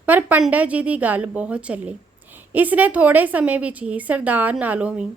ਪਰ ਪੰਡਤ ਜੀ ਦੀ ਗੱਲ ਬਹੁਤ ਚੱਲੀ। ਇਸ ਨੇ ਥੋੜੇ ਸਮੇਂ ਵਿੱਚ ਹੀ ਸਰਦਾਰ ਨਾਲੋਂ ਵੀ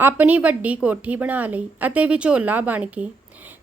ਆਪਣੀ ਵੱਡੀ ਕੋਠੀ ਬਣਾ ਲਈ ਅਤੇ ਵਿਚੋਲਾ ਬਣ ਕੇ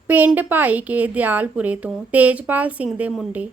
ਪਿੰਡ ਭਾਈ ਕੇ ਦਿਆਲਪੁਰੇ ਤੋਂ ਤੇਜਪਾਲ ਸਿੰਘ ਦੇ ਮੁੰਡੇ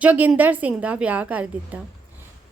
ਜੋਗਿੰਦਰ ਸਿੰਘ ਦਾ ਵਿਆਹ ਕਰ ਦਿੱਤਾ।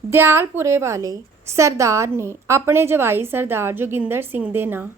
ਦਿਆਲਪੁਰੇ ਵਾਲੇ ਸਰਦਾਰ ਨੇ ਆਪਣੇ ਜਵਾਈ ਸਰਦਾਰ ਜੋਗਿੰਦਰ ਸਿੰਘ ਦੇ ਨਾਂ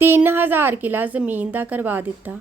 3000 ਕਿਲਾ ਜ਼ਮੀਨ ਦਾ ਕਰਵਾ ਦਿੱਤਾ।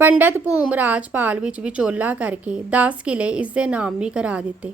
ਪੰਡਤ ਭੂਮ ਰਾਜਪਾਲ ਵਿੱਚ ਵਿਚੋਲਾ ਕਰਕੇ 10 ਕਿਲੇ ਇਸ ਦੇ ਨਾਮ ਵੀ ਕਰਾ ਦਿੱਤੇ।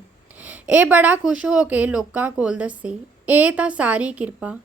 ਇਹ ਬੜਾ ਖੁਸ਼ ਹੋ ਕੇ ਲੋਕਾਂ ਕੋਲ ਦੱਸੇ, ਇਹ ਤਾਂ ਸਾਰੀ ਕਿਰਪਾ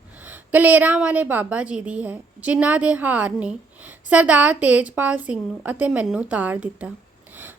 ਕਲੇਰਾਂ ਵਾਲੇ ਬਾਬਾ ਜੀ ਦੀ ਹੈ, ਜਿਨ੍ਹਾਂ ਦੇ ਹਾਰ ਨੇ ਸਰਦਾਰ ਤੇਜਪਾਲ ਸਿੰਘ ਨੂੰ ਅਤੇ ਮੈਨੂੰ ਤਾਰ ਦਿੱਤਾ।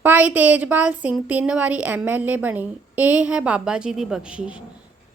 ਭਾਈ ਤੇਜਪਾਲ ਸਿੰਘ ਤਿੰਨ ਵਾਰੀ ਐਮਐਲਏ ਬਣੇ, ਇਹ ਹੈ ਬਾਬਾ ਜੀ ਦੀ ਬਖਸ਼ਿਸ਼।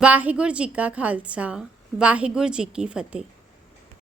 ਵਾਹਿਗੁਰੂ ਜੀ ਕਾ ਖਾਲਸਾ, ਵਾਹਿਗੁਰੂ ਜੀ ਕੀ ਫਤਿਹ।